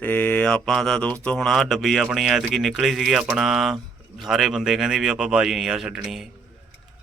ਤੇ ਆਪਾਂ ਦਾ ਦੋਸਤੋ ਹੁਣ ਆ ਡੱਬੀ ਆਪਣੀ ਐਤਕੀ ਨਿਕਲੀ ਸੀਗੀ, ਆਪਣਾ ਸਾਰੇ ਬੰਦੇ ਕਹਿੰਦੇ ਵੀ ਆਪਾਂ ਬਾਜੀ ਨਹੀਂ ਯਾਰ ਛੱਡਣੀ ਇਹ।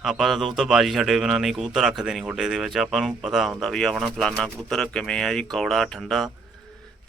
ਆਪਾਂ ਤਾਂ ਦੋਸਤੋ ਬਾਜੀ ਛੱਡੇ ਬਿਨਾਂ ਨਹੀਂ, ਕਬੂਤਰ ਰੱਖਦੇ ਨਹੀਂ ਖੋਡੇ ਦੇ ਵਿੱਚ। ਆਪਾਂ ਨੂੰ ਪਤਾ ਹੁੰਦਾ ਵੀ ਆਪਣਾ ਫਲਾਨਾ ਕਬੂਤਰ ਕਿਵੇਂ ਆ ਜੀ, ਕੌੜਾ, ਠੰਡਾ।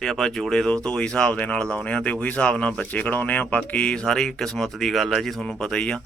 ਤੇ ਆਪਾਂ ਜੋੜੇ ਦੋਸਤੋ ਉਹੀ ਹਿਸਾਬ ਦੇ ਨਾਲ ਲਾਉਨੇ ਆ ਤੇ ਉਹੀ ਹਿਸਾਬ ਨਾਲ ਬੱਚੇ ਕਢਾਉਨੇ ਆ ਬਾਕੀ ਸਾਰੀ ਕਿਸਮਤ ਦੀ ਗੱਲ ਆ ਜੀ, ਤੁਹਾਨੂੰ ਪਤਾ ਹੀ ਆ।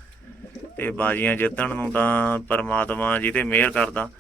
ਤੇ ਬਾਜੀਆਂ ਜਿੱਤਣ ਨੂੰ ਤਾਂ ਪਰਮਾਤਮਾ ਜੀ ਤੇ ਮਿਹਰ ਕਰਦਾ।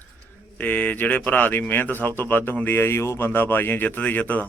ਤੇ ਜਿਹੜੇ ਭਰਾ ਦੀ ਮਿਹਨਤ ਸਭ ਤੋਂ ਵੱਧ ਹੁੰਦੀ ਹੈ ਜੀ, ਉਹ ਬੰਦਾ ਬਾਜੀਆਂ ਜਿੱਤਦੇ ਜਿੱਤਦਾ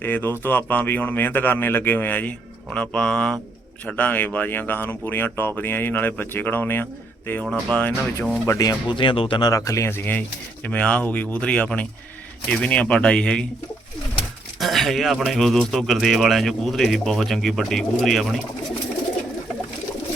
ਤੇ ਦੋਸਤੋ, ਆਪਾਂ ਵੀ ਹੁਣ ਮਿਹਨਤ ਕਰਨੇ ਲੱਗੇ ਹੋਏ ਆ ਜੀ। ਹੁਣ ਆਪਾਂ ਛੱਡਾਂਗੇ ਬਾਜੀਆਂ ਗਾਹਾਂ ਨੂੰ ਪੂਰੀਆਂ ਟੌਪ ਦੀਆਂ ਜੀ, ਨਾਲੇ ਬੱਚੇ ਕਢਾਉਨੇ ਆ। ਤੇ ਹੁਣ ਆਪਾਂ ਇਹਨਾਂ ਵਿੱਚੋਂ ਵੱਡੀਆਂ ਕਬੂਤਰੀਆਂ ਦੋ ਤਿੰਨ ਰੱਖ ਲਈਆਂ ਸੀਗੀਆਂ ਜੀ। ਜਿਵੇਂ ਆਹ ਹੋ ਗਈ ਕੂਤਰੀ ਆਪਣੀ, ਇਹ ਵੀ ਨਹੀਂ ਆਪਾਂ ਡਾਈ ਹੈਗੀ। ਇਹ ਆਪਣੇ ਕੋਲ ਦੋਸਤੋ ਗੁਰਦੇਵ ਵਾਲਿਆਂ ਚੋਂ ਕਬੂਤਰੀ ਸੀ ਬਹੁਤ ਚੰਗੀ ਵੱਡੀ ਕਬੂਤਰੀ ਆਪਣੀ।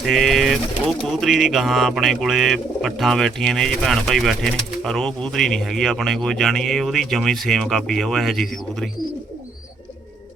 ਤੇ ਉਹ ਕੂਤਰੀ ਦੀ ਗਾਹਾਂ ਆਪਣੇ ਕੋਲੇ ਪੱਠਾਂ ਬੈਠੀਆਂ ਨੇ ਜੀ, ਭੈਣ ਭਾਈ ਬੈਠੇ ਨੇ, ਪਰ ਉਹ ਕੂਤਰੀ ਨਹੀਂ ਹੈਗੀ ਆਪਣੇ ਕੋਲ, ਜਾਣੀ ਇਹ ਉਹਦੀ ਜਮੀ ਸੇਮ ਕਾਪੀ ਆ, ਉਹ ਇਹੋ ਜਿਹੀ ਸੀ ਕੂਤਰੀ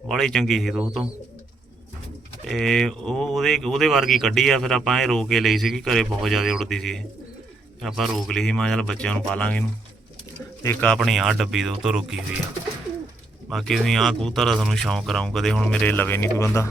ਬੜੀ ਚੰਗੀ ਸੀ ਦੋਸਤੋ। ਤੇ ਉਹ ਉਹਦੇ ਉਹਦੇ ਵਰਗੀ ਕੱਢੀ ਆ, ਫਿਰ ਆਪਾਂ ਇਹ ਰੋਕ ਕੇ ਲਈ ਸੀਗੀ, ਘਰੇ ਬਹੁਤ ਜ਼ਿਆਦਾ ਉੜਦੀ ਸੀ ਇਹ। ਆਪਾਂ ਰੋਕ ਲਈ ਸੀ, ਮਾਂ ਕਿਹਾ ਚੱਲ ਬੱਚਿਆਂ ਨੂੰ ਪਾਲਾਂਗੇ ਇਹਨੂੰ। ਤੇ ਇੱਕ ਆਪਣੀ ਆਹ ਡੱਬੀ ਦੋ ਤੋਂ ਰੋਕੀ ਹੋਈ ਆ। ਬਾਕੀ ਤੁਸੀਂ ਆਹ ਕਬੂਤਰ ਦਾ ਤੁਹਾਨੂੰ ਸ਼ੌਂਕ ਕਰਾਉਂ ਕਦੇ ਹੁਣ ਮੇਰੇ ਲਵੇ ਨਹੀਂ ਕੋਈ ਬੰਦਾ।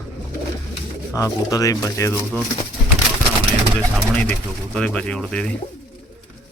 ਆਹ ਕਬੂਤਰ ਦੇ ਬੱਚੇ ਦੋਸਤੋ। ਆਪਾਂ ਸਾਹਮਣੇ ਹੀ ਦੇਖੋ, ਕਬੂਤਰ ਦੇ ਬੱਚੇ ਉੜਦੇ ਦੇ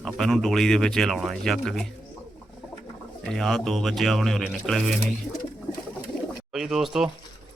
ਆਪਾਂ ਇਹਨੂੰ ਡੋਲੀ ਦੇ ਵਿੱਚ ਲਾਉਣਾ ਜੀ, ਚੱਕ ਕੇ। ਤੇ ਆਹ ਦੋ ਬੱਚੇ ਆਪਣੇ ਉਰੇ ਨਿਕਲੇ ਹੋਏ ਨੇ ਜੀ। ਲਓ ਜੀ ਦੋਸਤੋ,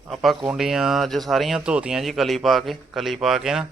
ਆਪਾਂ ਕੁੰਡੀਆਂ ਅੱਜ ਸਾਰੀਆਂ ਧੋਤੀਆਂ ਜੀ, ਕਲੀ ਪਾ ਕੇ, ਕਲੀ ਪਾ ਕੇ ਨਾ,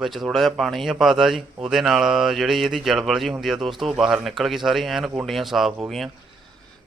ਵਿੱਚ ਥੋੜਾ ਜਿਹਾ ਪਾਣੀ ਜਿਹਾ ਪਾਤਾ ਜੀ। ਉਹਦੇ ਨਾਲ ਜਿਹੜੀ ਇਹਦੀ ਜਲਬਲ ਜੀ ਹੁੰਦੀ ਆ ਦੋਸਤੋ, ਉਹ ਬਾਹਰ ਨਿਕਲ ਗਈ ਸਾਰੀ, ਐਨ ਕੁੰਡੀਆਂ ਸਾਫ਼ ਹੋ ਗਈਆਂ।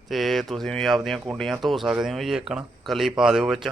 ਤੇ ਤੁਸੀਂ ਵੀ ਆਪਦੀਆਂ ਕੁੰਡੀਆਂ ਧੋ ਸਕਦੇ ਹੋ ਜੀ ਇੱਕਣ ਕਲੀ ਪਾ ਦਿਓ ਵਿੱਚ।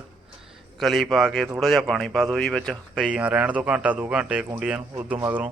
ਕਲੀ ਪਾ ਕੇ ਥੋੜਾ ਜਿਹਾ ਪਾਣੀ ਪਾ ਦਿਓ ਜੀ ਵਿੱਚ ਪਈਆਂ ਰਹਿਣ ਦੋ ਘੰਟਾ, ਦੋ ਘੰਟੇ ਕੁੰਡੀਆਂ ਨੂੰ, ਉਦੋਂ ਮਗਰੋਂ।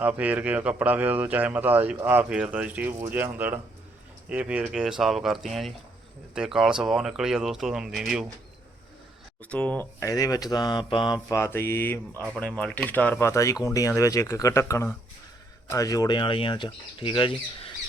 ਆ ਫੇਰ ਕੇ ਕੱਪੜਾ ਫੇਰ ਦੋ ਚਾਹੇ ਮੈਂ ਤਾਂ ਆ ਫੇਰਦਾ ਜੀ ਸਟੀਵ ਬੂਝਿਆ ਹੁੰਦਾ ਜਿਹੜਾ। ਇਹ ਫੇਰ ਕੇ ਸਾਫ਼ ਕਰਤੀਆਂ ਜੀ, ਤੇ ਕਾਲ ਸਵਾਹ ਨਿਕਲੀ ਆ ਦੋਸਤੋ ਤੁਹਾਨੂੰ ਦੀਦੀ ਉਹ। ਦੋਸਤੋ, ਇਹਦੇ ਵਿੱਚ ਤਾਂ ਆਪਾਂ ਪਾਤੇ ਜੀ, ਆਪਣੇ ਮਲਟੀ ਸਟਾਰ ਪਾਤਾ ਜੀ ਕੁੰਡੀਆਂ ਦੇ ਵਿੱਚ ਇੱਕ ਇੱਕ ਢੱਕਣ। ਆ ਜੋੜਿਆਂ ਵਾਲੀਆਂ ਚ, ਠੀਕ ਹੈ ਜੀ?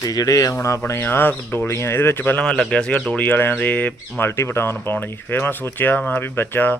ਤੇ ਜਿਹੜੇ ਹੁਣ ਆਪਣੇ ਆ ਡੋਲੀਆਂ, ਇਹਦੇ ਵਿੱਚ ਪਹਿਲਾਂ ਮੈਂ ਲੱਗਿਆ ਸੀਗਾ ਡੋਲੀ ਵਾਲਿਆਂ ਦੇ ਮਲਟੀ ਬਟਾਉਨ ਪਾਉਣ ਜੀ। ਫਿਰ ਮੈਂ ਸੋਚਿਆ, ਮੈਂ ਵੀ ਬੱਚਾ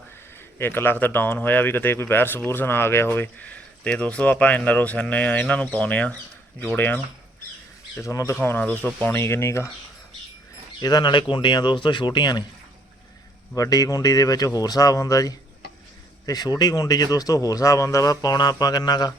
1 ਲੱਖ ਤਾਂ ਡਾਊਨ ਹੋਇਆ ਵੀ ਕਿਤੇ ਕੋਈ ਬਹਿਰ ਸਬੂਰਸ ਨਾ ਆ ਗਿਆ ਹੋਵੇ। ਤੇ ਦੋਸਤੋ ਆਪਾਂ ਐਨਰੋ ਸੈਨੇ ਆ, ਇਹਨਾਂ ਨੂੰ ਪਾਉਨੇ ਆ ਜੋੜਿਆਂ ਨੂੰ। ਤੇ ਤੁਹਾਨੂੰ ਦਿਖਾਉਣਾ ਦੋਸਤੋ ਪਾਉਣੀ ਕਿੰਨੀ ਕਾ ਇਹਦਾ ਨਾਲੇ ਕੁੰਡੀਆਂ ਦੋਸਤੋ ਛੋਟੀਆਂ ਨੇ। ਵੱਡੀ ਕੁੰਡੀ ਦੇ ਵਿੱਚ ਹੋਰ ਹਿਸਾਬ ਹੁੰਦਾ ਜੀ। ਤੇ ਛੋਟੀ ਕੁੰਡੀ 'ਚ ਦੋਸਤੋ ਹੋਰ ਹਿਸਾਬ ਹੁੰਦਾ ਵਾ, ਪਾਉਣਾ ਆਪਾਂ ਕਿੰਨਾ ਕਾ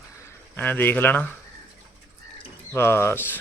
ਐਂ ਦੇਖ ਲੈਣਾ। ਬਸ।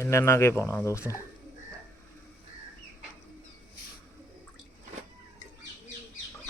ਇੰਨਾ ਨਾ ਕੇ ਪਾਉਣਾ ਦੋਸਤੋ?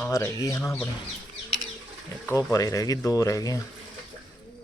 ਆ ਰਹਿ ਗਈ ਹੈ ਨਾ ਆਪਣੀ। ਇੱਕੋ ਪਰੇ ਰਹਿ ਗਈ, ਦੋ ਰਹਿ ਗਈਆਂ।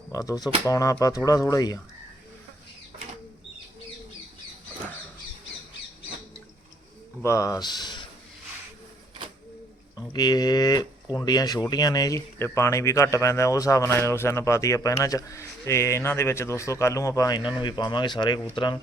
ਬਸ ਦੋਸਤੋ, ਪਾਉਣਾ ਆਪਾਂ ਥੋੜਾ ਥੋੜਾ ਹੀ ਆ। ਬਸ। ਕਿਉਂਕਿ ਇਹ ਕੁੰਡੀਆਂ ਛੋਟੀਆਂ ਨੇ ਜੀ, ਤੇ ਪਾਣੀ ਵੀ ਘੱਟ ਪੈਂਦਾ ਉਸ ਹਿਸਾਬ ਨਾਲ ਰੋਸ਼ਨ ਪਾਤੀ ਆਪਾਂ ਇਹਨਾਂ 'ਚ। ਤੇ ਇਹਨਾਂ ਦੇ ਵਿੱਚ ਦੋਸਤੋ ਕੱਲ ਨੂੰ ਆਪਾਂ ਇਹਨਾਂ ਨੂੰ ਵੀ ਪਾਵਾਂਗੇ ਸਾਰੇ ਕਬੂਤਰਾਂ ਨੂੰ।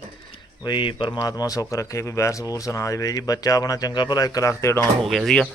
ਬਈ ਪਰਮਾਤਮਾ ਸੁੱਖ ਰੱਖੇ, ਕੋਈ ਬੈਰ ਸਬੂਰ ਨਾ ਆ ਜਾਵੇ ਜੀ। ਬੱਚਾ ਆਪਣਾ ਚੰਗਾ ਭਲਾ 1 ਲੱਖ ਤੇ ਡਾਊਨ ਹੋ ਗਿਆ ਸੀਗਾ।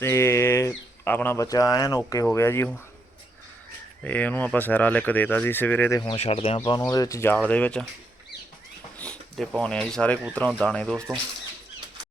ਤੇ ਆਪਣਾ ਬੱਚਾ ਐਨ ਓਕੇ ਹੋ ਗਿਆ ਜੀ ਉਹ। ਤੇ ਇਹਨੂੰ ਆਪਾਂ ਸੈਰਾ ਲਿਖ ਦੇਤਾ ਸੀ ਸਵੇਰੇ ਤੇ ਹੁਣ ਛੱਡਦੇ ਆਪਾਂ ਉਹਨੂੰ ਉਹਦੇ ਵਿੱਚ ਜਾਲ ਦੇ ਵਿੱਚ। ਤੇ ਪਾਉਣੇ ਆ ਜੀ ਸਾਰੇ ਕਬੂਤਰਾਂ ਨੂੰ ਦਾਣੇ ਦੋਸਤੋ।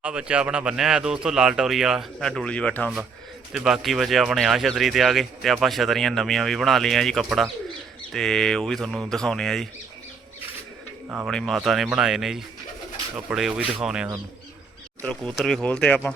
ਆ ਬੱਚਾ ਆਪਣਾ ਬੰਨਿਆ ਹੈ ਦੋਸਤੋ, ਲਾਲ ਟੌਰੀ ਵਾਲਾ, ਇਹ ਡੂਲ ਜੀ ਬੈਠਾ ਹੁੰਦਾ। ਤੇ ਬਾਕੀ ਬੱਚੇ ਆਪਣੇ ਆ ਛਤਰੀ ਤੇ ਆ ਗਏ। ਤੇ ਆਪਾਂ ਛਤਰੀਆਂ ਨਵੀਆਂ ਵੀ ਬਣਾ ਲਈਆਂ ਜੀ ਕੱਪੜਾ। ਤੇ ਉਹ ਵੀ ਤੁਹਾਨੂੰ ਦਿਖਾਉਣੇ ਆ ਜੀ। ਆਪਣੀ ਮਾਤਾ ਨੇ ਬਣਾਏ ਨੇ ਜੀ। ਕੱਪੜੇ ਉਹ ਵੀ ਦਿਖਾਉਣੇ ਆ ਤੁਹਾਨੂੰ। ਤੇ ਕਬੂਤਰ ਵੀ ਖੋਲਤੇ ਆਪਾਂ।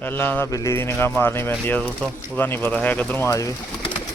ਪਹਿਲਾਂ ਤਾਂ ਬਿੱਲੀ ਦੀ ਨਿਗਾਹ ਮਾਰਨੀ ਪੈਂਦੀ ਆ ਦੋਸਤੋ। ਉਹਦਾ ਨਹੀਂ ਪਤਾ ਹੈ ਕਿੱਧਰੋਂ ਆ ਜਾਵੇ।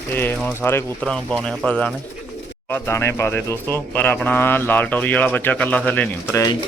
ਤੇ ਹੁਣ ਸਾਰੇ ਕਬੂਤਰਾਂ ਨੂੰ ਪਾਉਣੇ ਆਪਾਂ ਦਾਣੇ। ਆਪਾਂ ਦਾਣੇ ਪਾ ਦੇ ਦੋਸਤੋ। ਪਰ ਆਪਣਾ ਲਾਲ ਟੌਰੀ ਵਾਲਾ ਬੱਚਾ ਕੱਲਾ ਥੱਲੇ ਨਹੀਂ ਉਤਰਿਆ ਜੀ।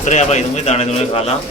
ਉਤਰਿਆ ਭਾਈ, ਤੂੰ ਵੀ ਦਾਣੇ ਦੂਣੇ ਖਾ ਲਾ।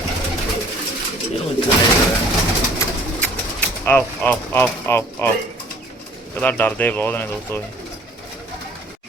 ਇਹਨੂੰ ਇੱਥੇ ਲੈ ਜਾ ਆਓ ਆਓ ਆਓ ਆਓ ਆਓ। ਇਹਦਾ ਡਰਦੇ ਬਹੁਤ ਨੇ ਦੋਸਤੋ ਇਹ।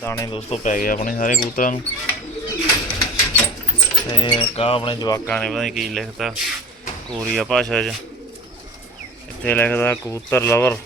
ਦਾਣੇ ਦੋਸਤੋ ਪੈ ਗਏ ਆਪਣੇ ਸਾਰੇ ਕਬੂਤਰਾਂ ਨੂੰ। ਤੇ ਕਾ ਆਪਣੇ ਜਵਾਕਾਂ ਨੇ ਪਤਾ ਨਹੀਂ ਕੀ ਲਿਖਤਾ, ਕੋਰੀਆ ਭਾਸ਼ਾ 'ਚ। ਇੱਥੇ ਲਿਖਦਾ, ਕਬੂਤਰ ਲਵਰ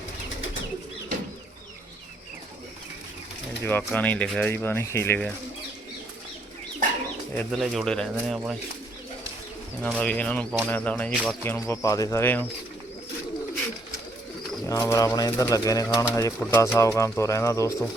ਜਵਾਕਾਂ ਨੇ ਲਿਖਿਆ ਜੀ, ਪਤਾ ਨਹੀਂ ਕੀ ਲਿਖਿਆ। ਇਧਰਲੇ ਜੋੜੇ ਰਹਿੰਦੇ ਨੇ ਆਪਣੇ। ਇਹਨਾਂ ਦਾ ਵੀ ਇਹਨਾਂ ਨੂੰ ਪਾਉਣੇ ਦਾਣੇ ਜੀ, ਬਾਕੀਆਂ ਨੂੰ ਪਾ ਦੇ ਸਾਰੇ ਨੂੰ ਜਾਨਵਰ ਆਪਣੇ ਇੱਧਰ ਲੱਗੇ ਨੇ ਖਾਣ, ਹਜੇ ਖੁੱਡਾ ਸਾਫ਼ ਕਰਨ ਤੋਂ ਰਹਿੰਦਾ ਦੋਸਤੋ।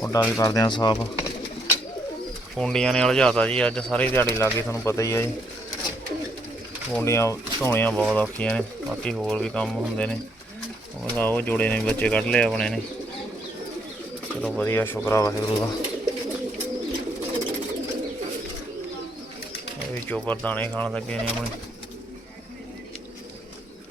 ਖੁੱਡਾ ਵੀ ਕਰਦੇ ਆ ਸਾਫ਼। ਫੁੰਡੀਆਂ ਨੇ ਉਲਝਾਤਾ ਜੀ, ਅੱਜ ਸਾਰੀ ਦਿਹਾੜੀ ਲੱਗ ਗਈ ਤੁਹਾਨੂੰ ਪਤਾ ਹੀ ਹੈ ਜੀ। ਫੁੰਡੀਆਂ ਧੋਣੀਆਂ ਬਹੁਤ ਔਖੀਆਂ ਨੇ, ਬਾਕੀ ਹੋਰ ਵੀ ਕੰਮ ਹੁੰਦੇ ਨੇ। ਉਹ ਲਾ ਉਹ ਜੋੜੇ ਨੇ ਬੱਚੇ ਕੱਢ ਲਏ ਆਪਣੇ ਨੇ। ਚਲੋ ਵਧੀਆ, ਸ਼ੁਕਰ ਆ ਵਾਹਿਗੁਰੂ ਦਾ। ਇਹ ਵੀ ਚੋਪਰ ਦਾਣੇ ਖਾਣ ਲੱਗੇ ਨੇ ਆਪਣੇ।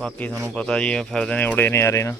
ਬਾਕੀ ਤੁਹਾਨੂੰ ਪਤਾ ਜੀ ਇਹ ਫਿਰਦੇ ਨੇ ਉੜੇ ਨੇ ਆਰੇ ਨਾ।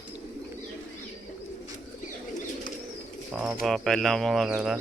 ਪਾ ਪਾ ਪਹਿਲਾਂ ਪਾਉਂਦਾ ਫਿਰਦਾ।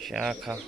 ਸ਼ਾਖਾ।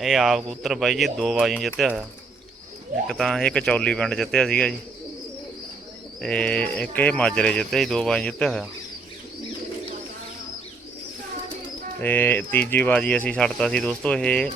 ਇਹ ਆਪ ਕਬੂਤਰ ਬਾਈ ਜੀ, ਦੋ ਬਾਜ਼ੀਆਂ ਜਿੱਤਿਆ ਹੋਇਆ। ਇੱਕ ਤਾਂ ਇਹ ਕਚੌਲੀ ਪਿੰਡ ਜਿੱਤਿਆ ਸੀਗਾ ਜੀ। ਤੇ ਇੱਕ ਇਹ ਮਾਜਰੇ ਜਿੱਤਿਆ ਜੀ ਦੋ ਬਾਜ਼ੀਆਂ ਜਿੱਤਿਆ ਹੋਇਆ। ਤੇ ਤੀਜੀ ਬਾਜੀ ਅਸੀਂ ਛੱਡਤਾ ਸੀ ਦੋਸਤੋ ਇਹ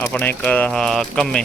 ਆਪਣੇ ਕ- ਕੰਮੇ।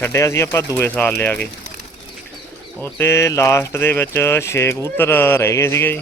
ਛੱਡਿਆ ਸੀ ਆਪਾਂ ਦੂਏ ਸਾਲ ਲਿਆ ਕੇ। ਉਹ ਤੇ ਲਾਸਟ ਦੇ ਵਿੱਚ 6 ਕਬੂਤਰ ਰਹਿ ਗਏ ਸੀਗੇ ਜੀ।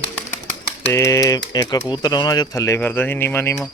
ਤੇ ਇੱਕ ਕਬੂਤਰ ਉਹਨਾਂ ਚੋਂ ਥੱਲੇ ਫਿਰਦਾ ਸੀ ਨੀਮਾ ਨੀਮਾ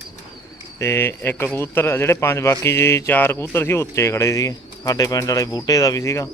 ਤੇ ਇੱਕ ਕਬੂਤਰ, ਜਿਹੜੇ ਪੰਜ ਬਾਕੀ ਜੀ ਚਾਰ ਕਬੂਤਰ ਸੀ, ਉਹ ਉੱਚੇ ਖੜੇ ਸੀਗੇ। ਸਾਡੇ ਪਿੰਡ ਵਾਲੇ ਬੂਟੇ ਦਾ ਵੀ ਸੀਗਾ।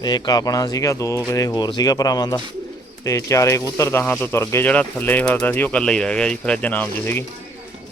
ਤੇ ਇੱਕ ਆਪਣਾ ਸੀਗਾ, ਦੋ ਕਿਸੇ ਹੋਰ ਸੀਗਾ ਭਰਾਵਾਂ ਦਾ। ਤੇ ਚਾਰੇ ਕਬੂਤਰ ਦਹਾਂ ਤੋਂ ਤੁਰ ਗਏ, ਜਿਹੜਾ ਥੱਲੇ ਫਿਰਦਾ ਸੀ ਉਹ ਇਕੱਲਾ ਹੀ ਰਹਿ ਗਿਆ ਜੀ, ਫਰਿੱਜ ਨਾਮ ਦੀ ਸੀਗੀ।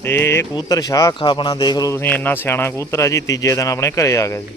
ਤੇ ਇਹ ਕਬੂਤਰ ਸ਼ਾਹ ਅੱਖਾਂ ਆਪਣਾ ਦੇਖ ਲਓ ਤੁਸੀਂ, ਇੰਨਾ ਸਿਆਣਾ ਕਬੂਤਰ ਆ ਜੀ, ਤੀਜੇ ਦਿਨ ਆਪਣੇ ਘਰੇ ਆ ਗਿਆ ਜੀ।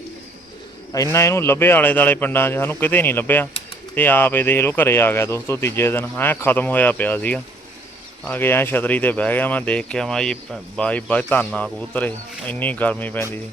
ਇੰਨਾ ਇਹਨੂੰ ਲੱਭਿਆ ਆਲੇ ਦਾਲੇ ਪਿੰਡਾਂ 'ਚ, ਸਾਨੂੰ ਕਿਤੇ ਨਹੀਂ ਲੱਭਿਆ। ਤੇ ਆਪ ਇਹ ਦੇਖ ਲਓ ਘਰੇ ਆ ਗਿਆ ਦੋਸਤੋ, ਤੀਜੇ ਦਿਨ, ਐ ਖਤਮ ਹੋਇਆ ਪਿਆ ਸੀਗਾ। ਆ ਕੇ ਐ ਛਤਰੀ ਤੇ ਬਹਿ ਗਿਆ, ਮੈਂ ਦੇਖ ਕੇ ਮੈਂ ਜੀ ਪ- ਬਾਈ ਬਾਈ ਧਾਨਾ ਕਬੂਤਰ ਇਹ, ਇੰਨੀ ਗਰਮੀ ਪੈਂਦੀ ਸੀ।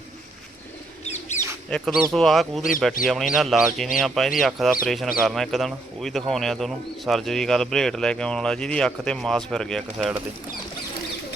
ਇੱਕ ਦੋਸਤੋ, ਆਹ ਕਬੂਤਰੀ ਬੈਠੀ ਆਪਣੀ ਨਾ ਲਾਲਚੀ ਨੇ ਆਪਾਂ ਇਹਦੀ ਅੱਖ ਦਾ ਆਪਰੇਸ਼ਨ ਕਰਨਾ ਇੱਕ ਦਿਨ, ਉਹ ਵੀ ਦਿਖਾਉਣੇ ਆ ਤੁਹਾਨੂੰ। ਸਰਜਰੀ ਗੱਲ ਬਲੇਟ ਲੈ ਕੇ ਆਉਣ ਵਾਲਾ, ਜਿਹਦੀ ਅੱਖ ਤੇ ਮਾਸ ਫਿਰ ਗਿਆ ਇੱਕ ਸਾਈਡ ਤੇ।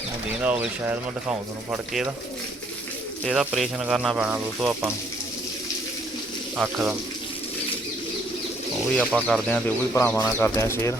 ਉਹ ਦੀਂਦਾ ਹੋਵੇ, ਸ਼ਾਇਦ ਮੈਂ ਦਿਖਾਉਂ ਤੁਹਾਨੂੰ ਫੜ ਕੇ ਇਹਦਾ। ਤੇ ਇਹਦਾ ਆਪਰੇਸ਼ਨ ਕਰਨਾ ਪੈਣਾ ਦੋਸਤੋ ਆਪਾਂ ਨੂੰ, ਅੱਖ ਦਾ। ਉਹ ਵੀ ਆਪਾਂ ਕਰਦੇ ਆਂ ਤੇ ਉਹ ਵੀ ਭਰਾਵਾਂ ਨਾਲ ਕਰਦੇ ਆਂ ਸ਼ੇਅਰ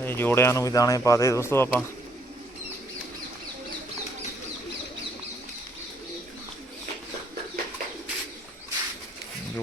ਇਹ ਜੋੜਿਆਂ ਨੂੰ ਵੀ ਦਾਣੇ ਪਾ ਦੇ ਦੋਸਤੋ ਆਪਾਂ।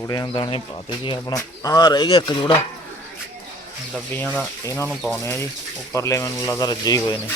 ਜੋੜਿਆਂ ਦਾਣੇ ਪਾਤੇ ਜੀ ਆਪਣਾ। ਆ ਰਹਿ ਗਿਆ ਇੱਕ ਜੋੜਾ ਡੱਬੀਆਂ ਦਾ ਇਹਨਾਂ ਨੂੰ ਪਾਉਣੇ ਆ ਜੀ। ਉੱਪਰਲੇ ਮੈਨੂੰ ਲੱਗਦਾ ਰੱਜੇ ਹੀ ਹੋਏ ਨੇ।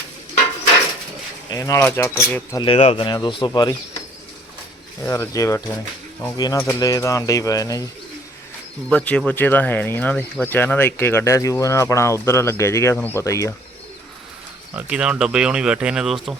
ਇਹ ਨਾਲਾ ਚੱਕ ਕੇ ਥੱਲੇ ਧਰ ਦਨੇ ਆ ਦੋਸਤੋ ਪਾਰੀ। ਇਹ ਰੱਜੇ ਬੈਠੇ ਨੇ। ਕਿਉਂਕਿ ਇਹਨਾਂ ਥੱਲੇ ਤਾਂ ਅੰਡੇ ਹੀ ਪਏ ਨੇ ਜੀ। ਬੱਚੇ ਬੱਚੇ ਤਾਂ ਹੈ ਨਹੀਂ ਇਹਨਾਂ ਦੇ। ਬੱਚਾ ਇਹਨਾਂ ਦਾ ਇੱਕੇ ਕੱਢਿਆ ਸੀ ਉਹ ਇਹਨਾਂ ਆਪਣਾ ਉਧਰ ਲੱਗਿਆ ਜੀ ਗਿਆ ਤੁਹਾਨੂੰ ਪਤਾ ਹੀ ਆ। ਬਾਕੀ ਤਾਂ ਡੱਬੇ ਹੋਣੀ ਬੈਠੇ ਨੇ ਦੋਸਤੋ।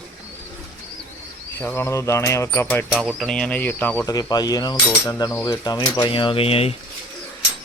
ਸ਼ਗਨ ਤੋਂ ਦਾਣੇ ਆ ਆਪਾਂ ਇੱਟਾਂ ਕੁੱਟਣੀਆਂ ਨੇ ਜੀ, ਇੱਟਾਂ ਕੁੱਟ ਕੇ ਪਾਈਏ ਇਹਨਾਂ ਨੂੰ ਦੋ ਤਿੰਨ ਦਿਨ ਹੋ ਗਏ ਇੱਟਾਂ ਵੀ ਨਹੀਂ ਪਾਈਆਂ ਗਈਆਂ ਜੀ।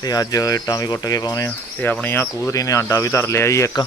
ਤੇ ਅੱਜ ਇੱਟਾਂ ਵੀ ਕੁੱਟ ਕੇ ਪਾਉਣੇ ਆ, ਤੇ ਆਪਣੀ ਆ ਕੂਦਰੀ ਨੇ ਆਂਡਾ ਵੀ ਧਰ ਲਿਆ ਜੀ ਇੱਕ।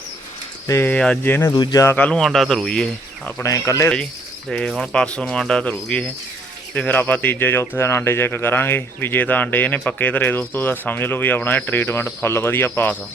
ਤੇ ਅੱਜ ਇਹਨੇ ਦੂਜਾ ਕੱਲ ਨੂੰ ਆਂਡਾ ਧਰੂ ਜੀ ਇਹ, ਆਪਣੇ ਇਕੱਲੇ ਜੀ। ਤੇ ਹੁਣ ਪਰਸੋਂ ਨੂੰ ਆਂਡਾ ਧਰੂਗੀ ਇਹ। ਤੇ ਫਿਰ ਆਪਾਂ ਤੀਜੇ, ਚੌਥੇ ਦਿਨ ਆਂਡੇ ਚੈੱਕ ਕਰਾਂਗੇ, ਵੀ ਜੇ ਤਾਂ ਆਂਡੇ ਇਹਨੇ ਪੱਕੇ ਧਰੇ, ਦੋਸਤੋ, ਤਾਂ ਸਮਝ ਲਓ ਵੀ ਆਪਣਾ ਇਹ ਟ੍ਰੀਟਮੈਂਟ ਫੁੱਲ ਵਧੀਆ ਪਾਸ ਆ।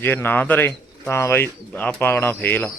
ਜੇ ਨਾ ਧਰੇ, ਤਾਂ ਬਾਈ ਆਪਾਂ ਆਪਣਾ ਫੇਲ ਆ।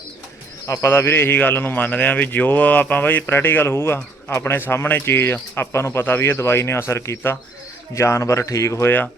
ਆਪਾਂ ਤਾਂ ਵੀਰੇ ਇਹੀ ਗੱਲ ਨੂੰ ਮੰਨਦੇ ਆ ਵੀ ਜੋ ਆਪਾਂ ਬਾਈ ਪ੍ਰੈਕਟੀਕਲ ਹੋਊਗਾ, ਆਪਣੇ ਸਾਹਮਣੇ ਚੀਜ਼ ਆਪਾਂ ਨੂੰ ਪਤਾ ਵੀ ਇਹ ਦਵਾਈ ਨੇ ਅਸਰ ਕੀਤਾ, ਜਾਨਵਰ ਠੀਕ ਹੋਇਆ,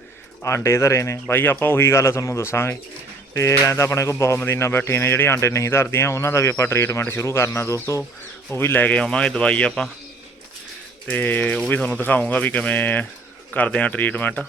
ਆਂਡੇ ਧਰੇ ਨੇ। ਬਾਈ ਆਪਾਂ ਉਹੀ ਗੱਲ ਤੁਹਾਨੂੰ ਦੱਸਾਂਗੇ। ਤੇ ਐਂ ਤਾਂ ਆਪਣੇ ਕੋਲ ਬਹੁਤ ਮਦੀਨਾ ਬੈਠੇ ਨੇ ਜਿਹੜੇ ਆਂਡੇ ਨਹੀਂ ਧਰਦੀਆਂ, ਉਹਨਾਂ ਦਾ ਵੀ ਆਪਾਂ ਟ੍ਰੀਟਮੈਂਟ ਸ਼ੁਰੂ ਕਰਨਾ ਦੋਸਤੋ। ਉਹ ਵੀ ਲੈ ਕੇ ਆਵਾਂਗੇ ਦਵਾਈ ਆਪਾਂ। ਤੇ ਉਹ ਵੀ ਤੁਹਾਨੂੰ ਦਿਖਾਉਂਗਾ ਵੀ ਕਿਵੇਂ ਕਰਦੇ ਆ ਟ੍ਰੀਟਮੈਂਟ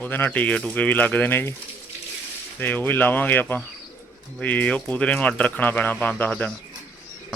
ਉਹਦੇ ਨਾਲ ਟੀਕੇ ਟੂਕੇ ਵੀ ਲੱਗਦੇ ਨੇ ਜੀ। ਤੇ ਉਹ ਵੀ ਲਾਵਾਂਗੇ ਆਪਾਂ। ਵੀ ਉਹ ਕੂਦਰੇ ਨੂੰ ਅੱਡ ਰੱਖਣਾ ਪੈਣਾ ਪੰਜ 10 ਦਿਨ।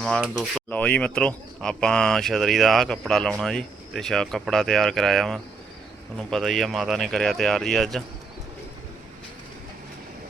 ਮਾਰ ਦੋਸਤੋ, ਲਓ ਜੀ ਮਿੱਤਰੋ, ਆਪਾਂ ਛਤਰੀ ਦਾ ਆਹ ਕੱਪੜਾ ਲਾਉਣਾ ਜੀ ਤੇ ਸ਼ਾ ਕੱਪੜਾ ਤਿਆਰ ਕਰਾਇਆ ਵਾ। ਤੁਹਾਨੂੰ ਪਤਾ ਹੀ ਆ, ਮਾਤਾ ਨੇ ਕਰਿਆ ਤਿਆਰ ਜੀ ਅੱਜ।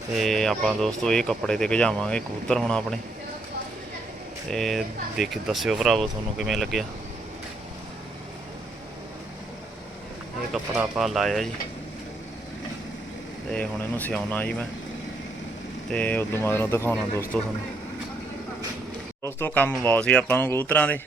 ਤੇ ਆਪਾਂ ਦੋਸਤੋ ਇਹ ਕੱਪੜੇ ਤੇ ਗਜਾਵਾਂਗੇ ਕਬੂਤਰ ਹੁਣ ਆਪਣੇ। ਤੇ ਦੇਖ, ਦੱਸਿਓ ਭਰਾਵੋ ਤੁਹਾਨੂੰ ਕਿਵੇਂ ਲੱਗਿਆ। ਇਹ ਕੱਪੜਾ ਆਪਾਂ ਲਾਇਆ ਜੀ। ਤੇ ਹੁਣ ਇਹਨੂੰ ਸਿਉਣਾ ਜੀ ਮੈਂ। ਤੇ ਉਦੋਂ ਮਗਰੋਂ ਦਿਖਾਉਣਾ ਦੋਸਤੋ ਤੁਹਾਨੂੰ। ਦੋਸਤੋ, ਕੰਮ ਬਹੁਤ ਸੀ ਆਪਾਂ ਨੂੰ ਕਬੂਤਰਾਂ ਦੇ।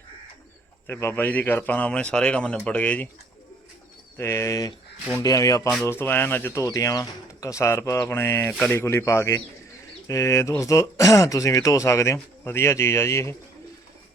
ਤੇ ਬਾਬਾ ਜੀ ਦੀ ਕਿਰਪਾ ਨਾਲ ਆਪਣੇ ਸਾਰੇ ਕੰਮ ਨਿਬੜ ਗਏ ਜੀ। ਤੇ ਕੁੰਡੀਆਂ ਵੀ ਆਪਾਂ ਦੋਸਤੋ ਐਨ ਅੱਜ ਧੋਤੀਆਂ ਵਾ ਕਸਾਰ ਆਪਣੇ ਕਲੀ ਕੁਲੀ ਪਾ ਕੇ। ਤੇ ਦੋਸਤੋ, ਤੁਸੀਂ ਵੀ ਧੋ ਸਕਦੇ ਹੋ। ਵਧੀਆ ਚੀਜ਼ ਆ ਜੀ ਇਹ।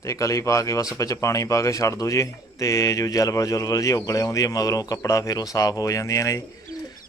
ਤੇ ਕਲੀ ਪਾ ਕੇ ਬਸ ਵਿੱਚ ਪਾਣੀ ਪਾ ਕੇ ਛੱਡ ਦੋ ਜੀ। ਤੇ ਜੋ ਜਲਬਲ ਜਲਬਲ ਜੀ ਉਗਲੇ ਆਉਂਦੀ ਹੈ ਮਗਰੋਂ ਕੱਪੜਾ ਫਿਰ ਉਹ ਸਾਫ਼ ਹੋ ਜਾਂਦੀਆਂ ਨੇ ਜੀ।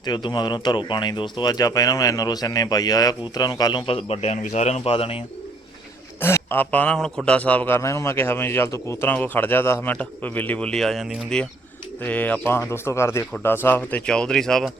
ਤੇ ਉਦੋਂ ਮਗਰੋਂ ਧਰੋ ਪਾਣੀ ਦੋਸਤੋ, ਅੱਜ ਆਪਾਂ ਇਹਨਾਂ ਨੂੰ ਐਨਰੋਸਨ ਨੇ ਪਾਈ ਆ ਕਬੂਤਰਾਂ ਨੂੰ ਕੱਲ ਨੂੰ ਪ- ਵੱਡਿਆਂ ਨੂੰ ਵੀ ਸਾਰਿਆਂ ਨੂੰ ਪਾ ਦੇਣੀ ਆ। ਆਪਾਂ ਨਾ ਹੁਣ ਖੁੱਡਾ ਸਾਫ਼ ਕਰਨਾ, ਇਹਨੂੰ ਮੈਂ ਕਿਹਾ ਵੀ ਚੱਲ ਤੂੰ ਕੂਤਰਾਂ ਕੋਲ ਖੜ ਜਾ 10 ਮਿੰਟ, ਕੋਈ ਬਿੱਲੀ ਬੁੱਲੀ ਆ ਜਾਂਦੀ ਹੁੰਦੀ ਆ। ਤੇ ਆਪਾਂ ਦੋਸਤੋ ਕਰਦੇ ਖੁੱਡਾ ਸਾਫ਼ ਤੇ ਚੌਧਰੀ ਸਾਹਿਬ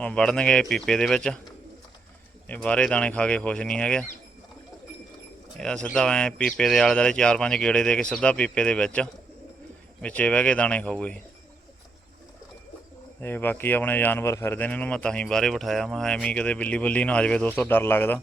ਹੁਣ ਵੜਨਗੇ ਪੀਪੇ ਦੇ ਵਿੱਚ। ਇਹ ਬਾਹਰੇ ਦਾਣੇ ਖਾ ਕੇ ਖੁਸ਼ ਨਹੀਂ ਹੈਗੇ। ਇਹਦਾ ਸਿੱਧਾ ਐ ਪੀਪੇ ਦੇ ਆਲੇ ਦੁਆਲੇ ਚਾਰ ਪੰਜ ਗੇੜੇ ਦੇ ਕੇ ਸਿੱਧਾ ਪੀਪੇ ਦੇ ਵਿੱਚ, ਵਿੱਚੇ ਬਹਿ ਕੇ ਦਾਣੇ ਖਾਊ ਖਾਊਗੇ ਤੇ ਬਾਕੀ ਆਪਣੇ ਜਾਨਵਰ ਫਿਰਦੇ ਨੇ ਇਹਨੂੰ ਮੈਂ ਤਾਂ ਹੀ ਬਾਹਰੇ ਬਿਠਾਇਆ। ਮੈਂ ਕਿਹਾ ਐਵੇਂ ਹੀ ਕਿਤੇ ਬਿੱਲੀ ਬੁੱਲੀ ਨਾ ਆ ਜਾਵੇ ਦੋਸਤੋ, ਡਰ ਲੱਗਦਾ।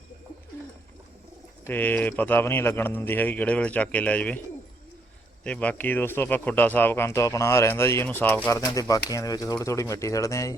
ਤੇ ਪਤਾ ਵੀ ਨਹੀਂ ਲੱਗਣ ਦਿੰਦੀ ਹੈਗੀ ਕਿਹੜੇ ਵੇਲੇ ਚੱਕ ਕੇ ਲੈ ਜਾਵੇ। ਤੇ ਬਾਕੀ ਦੋਸਤੋ, ਆਪਾਂ ਖੁੱਡਾ ਸਾਫ਼ ਕਰਨ ਤੋਂ ਆਪਣਾ ਆ ਰਹਿੰਦਾ ਜੀ, ਇਹਨੂੰ ਸਾਫ਼ ਕਰਦੇ ਹਾਂ ਤੇ ਬਾਕੀਆਂ ਦੇ ਵਿੱਚ ਥੋੜੀ ਥੋੜੀ ਮਿੱਟੀ ਛੱਡਦੇ ਹਾਂ ਜੀ।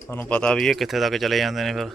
ਤੁਹਾਨੂੰ ਪਤਾ ਵੀ ਇਹ ਕਿੱਥੇ ਤੱਕ ਚਲੇ ਜਾਂਦੇ ਨੇ ਫਿਰ।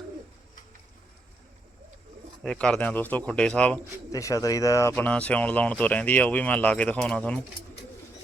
ਇਹ ਕਰਦੇ ਹਾਂ ਦੋਸਤੋ ਖੁੱਡੇ ਸਾਹਿਬ ਤੇ ਛਤਰੀ ਦਾ ਆਪਣਾ ਸਿਉਣ ਲਾਉਣ ਤੋਂ ਰਹਿੰਦੀ ਆ, ਉਹ ਵੀ ਮੈਂ ਲਾ ਕੇ ਦਿਖਾਉਣਾ ਤੁਹਾਨੂੰ।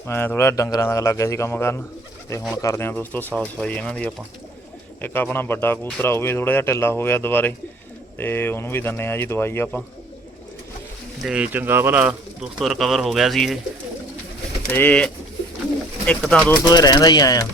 ਮੈਂ ਥੋੜਾ ਡੰਗਰਾਂ ਦਾ ਲੱਗਿਆ ਸੀ ਕੰਮ ਕਰਨ। ਤੇ ਹੁਣ ਕਰਦੇ ਹਾਂ ਦੋਸਤੋ, ਸਾਫ਼ ਸਫ਼ਾਈ ਇਹਨਾਂ ਦੀ ਆਪਾਂ। ਇੱਕ ਆਪਣਾ ਵੱਡਾ ਕਬੂਤਰ ਉਹ ਵੀ ਥੋੜਾ ਜਿਹਾ ਢਿੱਲਾ ਹੋ ਗਿਆ ਦੁਬਾਰੇ, ਤੇ ਉਹਨੂੰ ਵੀ ਦੰਨੇ ਆ ਜੀ ਦਵਾਈ ਆਪਾਂ। ਤੇ ਚੰਗਾ ਭਲਾ ਦੋਸਤੋ ਰਿਕਵਰ ਹੋ ਗਿਆ ਸੀ ਇਹ। ਤੇ ਇੱਕ ਤਾਂ ਦੋਸਤੋ ਇਹ ਰਹਿੰਦਾ ਹੀ ਆਇਆ।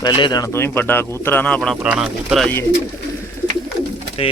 ਪਹਿਲੇ ਦਿਨ ਤੋਂ ਹੀ ਵੱਡਾ ਕਬੂਤਰ ਨਾ, ਆਪਣਾ ਪੁਰਾਣਾ ਕਬੂਤਰ ਜੀ ਇਹ। ਤੇ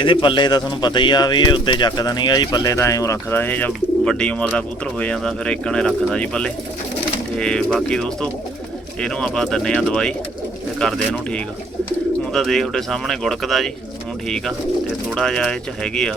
ਇਹਦੇ ਪੱਲੇ ਦਾ ਤੁਹਾਨੂੰ ਪਤਾ ਹੀ ਆ ਵੀ ਇਹ ਉੱਤੇ ਚੱਕਦਾ ਨਹੀਂਗਾ ਜੀ, ਪੱਲੇ ਤਾਂ ਐਂ ਰੱਖਦਾ ਇਹ ਜਦ ਵੱਡੀ ਉਮਰ ਦਾ ਕਬੂਤਰ ਹੋ ਜਾਂਦਾ, ਫਿਰ ਇੱਕ ਨੇ ਰੱਖਦਾ ਜੀ ਪੱਲੇ। ਤੇ ਬਾਕੀ ਦੋਸਤੋ ਇਹਨੂੰ ਆਪਾਂ ਦਿੰਨੇ ਆ ਦਵਾਈ ਤੇ ਕਰਦੇ ਇਹਨੂੰ ਠੀਕ। ਹੁਣ ਤਾਂ ਦੇਖ ਤੁਹਾਡੇ ਸਾਹਮਣੇ ਗੁੜਕਦਾ ਜੀ, ਹੁਣ ਠੀਕ ਆ ਤੇ ਥੋੜਾ ਜਿਹਾ ਇਹ ਚ ਹੈਗੀ ਆ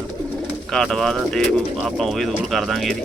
ਘਾਟਵਾਦ ਤੇ ਆਪਾਂ ਉਹ ਵੀ ਦੂਰ ਕਰ ਦਾਂਗੇ ਇਹਦੀ।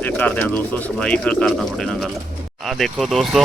ਤੇ ਕਰਦੇ ਆ ਦੋਸਤੋ ਸਫ਼ਾਈ ਫਿਰ ਕਰਦਾ ਤੁਹਾਡੇ ਨਾਲ ਗੱਲ। ਆ ਦੇਖੋ ਦੋਸਤੋ,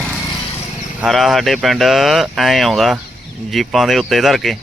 ਹਰਾ ਸਾਡੇ ਪਿੰਡ ਐ ਆਉਂਦਾ, ਜੀਪਾਂ ਦੇ ਉੱਤੇ ਧਰ ਕੇ।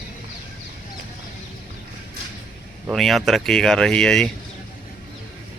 ਦੁਨੀਆ ਤਰੱਕੀ ਕਰ ਰਹੀ ਹੈ ਜੀ।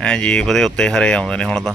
ਐ ਜੀਪ ਦੇ ਉੱਤੇ ਹਰੇ ਆਉਂਦੇ ਨੇ ਹੁਣ ਤਾਂ।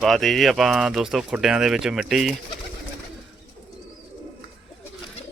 ਬਾਤੀ ਜੀ, ਆਪਾਂ ਦੋਸਤੋ ਖੁੱਡਿਆਂ ਦੇ ਵਿੱਚ ਮਿੱਟੀ ਜੀ।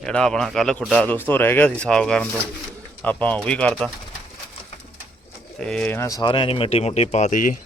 ਜਿਹੜਾ ਆਪਣਾ ਕੱਲ ਖੁੱਡਾ ਦੋਸਤੋ ਰਹਿ ਗਿਆ ਸੀ ਸਾਫ਼ ਕਰਨ ਤੋਂ, ਆਪਾਂ ਉਹ ਵੀ ਕਰਤਾ। ਤੇ ਇਹਨਾਂ ਸਾਰਿਆਂ 'ਚ ਮਿੱਟੀ ਮੁੱਟੀ ਪਾਤੀ ਜੀ।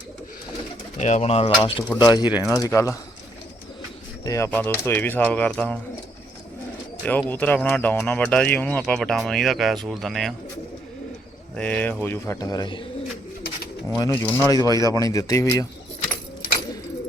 ਤੇ ਆਪਣਾ ਲਾਸਟ ਖੁੱਡਾ ਹੀ ਰਹਿੰਦਾ ਸੀ ਕੱਲ ਤੇ ਆਪਾਂ ਦੋਸਤੋ ਇਹ ਵੀ ਸਾਫ਼ ਕਰਤਾ ਹੁਣ। ਤੇ ਉਹ ਕਬੂਤਰ ਆਪਣਾ ਡਾਊਨ ਆ ਵੱਡਾ ਜੀ, ਉਹਨੂੰ ਆਪਾਂ ਵਿਟਾਮਿਨ ਈ e ਦਾ ਕੈਪਸੂਲ ਦਿੰਨੇ ਆ ਤੇ ਹੋ ਜੂ ਫਿੱਟ ਫਿਰ ਇਹ। ਉਹ ਇਹਨੂੰ ਜੂਨ ਵਾਲੀ ਦਵਾਈ ਤਾਂ ਆਪਣੀ ਦਿੱਤੀ ਹੋਈ ਆ।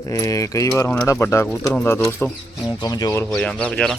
ਤੇ ਕਈ ਵਾਰ ਹੁਣ ਜਿਹੜਾ ਵੱਡਾ ਕਬੂਤਰ ਹੁੰਦਾ ਦੋਸਤੋ, ਉਹ ਕਮਜ਼ੋਰ ਹੋ ਜਾਂਦਾ ਵਿਚਾਰਾ।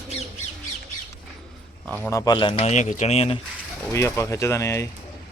ਆ ਹੁਣ ਆਪਾਂ ਲਾਈਨਾਂ ਜੀਆਂ ਖਿੱਚਣੀਆਂ ਨੇ, ਉਹ ਵੀ ਆਪਾਂ ਖਿੱਚ ਦਨੇ ਆ ਜੀ।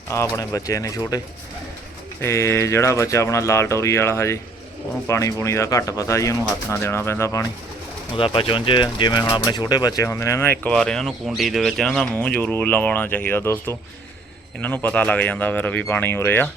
ਆ ਆਪਣੇ ਬੱਚੇ ਨੇ ਛੋਟੇ। ਤੇ ਜਿਹੜਾ ਬੱਚਾ ਆਪਣਾ ਲਾਲ ਟੌਰੀ ਵਾਲਾ ਹਜੇ, ਉਹਨੂੰ ਪਾਣੀ ਪੂਣੀ ਦਾ ਘੱਟ ਪਤਾ ਜੀ, ਉਹਨੂੰ ਹੱਥ ਨਾਲ ਦੇਣਾ ਪੈਂਦਾ ਪਾਣੀ। ਉਹਦਾ ਆਪਾਂ ਚੁੰਝ, ਜਿਵੇਂ ਹੁਣ ਆਪਣੇ ਛੋਟੇ ਬੱਚੇ ਹੁੰਦੇ ਨੇ ਨਾ, ਇੱਕ ਵਾਰ ਇਹਨਾਂ ਨੂੰ ਕੁੰਡੀ ਦੇ ਵਿੱਚ ਇਹਨਾਂ ਦਾ ਮੂੰਹ ਜ਼ਰੂਰ ਲਵਾਉਣਾ ਚਾਹੀਦਾ ਦੋਸਤੋ। ਇਹਨਾਂ ਨੂੰ ਪਤਾ ਲੱਗ ਜਾਂਦਾ ਫਿਰ ਵੀ ਪਾਣੀ ਉਰੇ ਆ।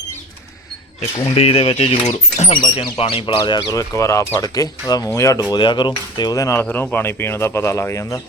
ਤੇ ਕੁੰਡੀ ਦੇ ਵਿੱਚ ਜ਼ਰੂਰ ਬੱਚੇ ਨੂੰ ਪਾਣੀ ਪਿਲਾ ਦਿਆ ਕਰੋ, ਇੱਕ ਵਾਰ ਆਪ ਫੜ ਕੇ, ਉਹਦਾ ਮੂੰਹ ਜਾਂ ਡਬੋ ਦਿਆ ਕਰੋ ਤੇ ਉਹਦੇ ਨਾਲ ਫਿਰ ਉਹਨੂੰ ਪਾਣੀ ਪੀਣ ਦਾ ਪਤਾ ਲੱਗ ਜਾਂਦਾ।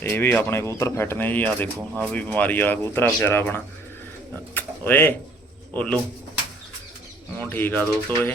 ਤੇ ਇਹ ਵੀ ਆਪਣੇ ਕਬੂਤਰ ਫਿੱਟ ਨੇ ਜੀ ਆ ਦੇਖੋ ਆ ਵੀ ਬਿਮਾਰੀ ਵਾਲਾ ਕਬੂਤਰ ਆ ਵਿਚਾਰਾ ਆਪਣਾ। ਓਏ, ਉੱਲੂ, ਹੁਣ ਠੀਕ ਆ ਦੋਸਤੋ ਇਹ।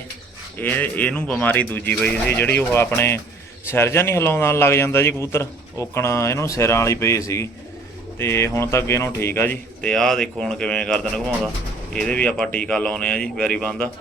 ਇਹ, ਇਹਨੂੰ ਬਿਮਾਰੀ ਦੂਜੀ ਪਈ ਸੀ, ਜਿਹੜੀ ਉਹ ਆਪਣੇ ਸਿਰ ਜਾਂ ਨਹੀਂ ਹਿਲਾਉਣ ਲੱਗ ਜਾਂਦਾ ਜੀ ਕਬੂਤਰ, ਓਕਣਾ ਇਹਨੂੰ ਸਿਰਾਂ ਵਾਲੀ ਪਈ ਸੀਗੀ। ਤੇ ਹੁਣ ਤਾਂ ਅੱਗੇ ਨੂੰ ਠੀਕ ਆ ਜੀ, ਤੇ ਆਹ ਦੇਖੋ ਹੁਣ ਕਿਵੇਂ ਕਰਦਨ ਘੁਮਾਉਂਦਾ। ਇਹਦੇ ਵੀ ਆਪਾਂ ਟੀਕਾ ਲਾਉਨੇ ਆ ਜੀ ਵੈਰੀਬਨ ਦਾ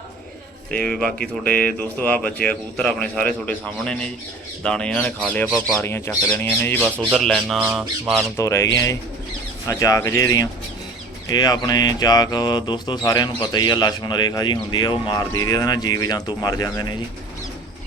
ਤੇ ਬਾਕੀ ਤੁਹਾਡੇ ਦੋਸਤੋ ਆ ਬੱਚੇ ਆ, ਕਬੂਤਰ ਆਪਣੇ ਸਾਰੇ ਤੁਹਾਡੇ ਸਾਹਮਣੇ ਨੇ ਜੀ। ਦਾਣੇ ਇਹਨਾਂ ਨੇ ਖਾ ਲਏ, ਆਪਾਂ ਪਾਰੀਆਂ ਚੱਕ ਲੈਣੀਆਂ ਨੇ ਜੀ। ਬਸ ਉਧਰ ਲਾਈਨਾਂ ਮਾਰਨ ਤੋਂ ਰਹਿ ਗਈਆਂ ਜੀ। ਆ ਚਾਕ ਜੇ ਦੀਆਂ। ਇਹ ਆਪਣੇ ਚਾਕ ਦੋਸਤੋ, ਸਾਰਿਆਂ ਨੂੰ ਪਤਾ ਹੀ ਆ, ਲਛਮਣ ਰੇਖਾ ਜੀ ਹੁੰਦੀ ਆ, ਉਹ ਮਾਰਦੀ ਇਹਦੇ ਨਾਲ ਜੀਵ ਜੰਤੂ ਮਰ ਜਾਂਦੇ ਨੇ ਜੀ।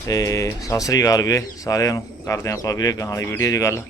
ਤੇ ਸਤਿ ਸ੍ਰੀ ਅਕਾਲ ਵੀਰੇ, ਸਾਰਿਆਂ ਨੂੰ। ਕਰਦੇ ਆਪਾਂ ਵੀਰੇ ਗਾਂ ਵੀਡੀਓ 'ਚ ਗੱਲ।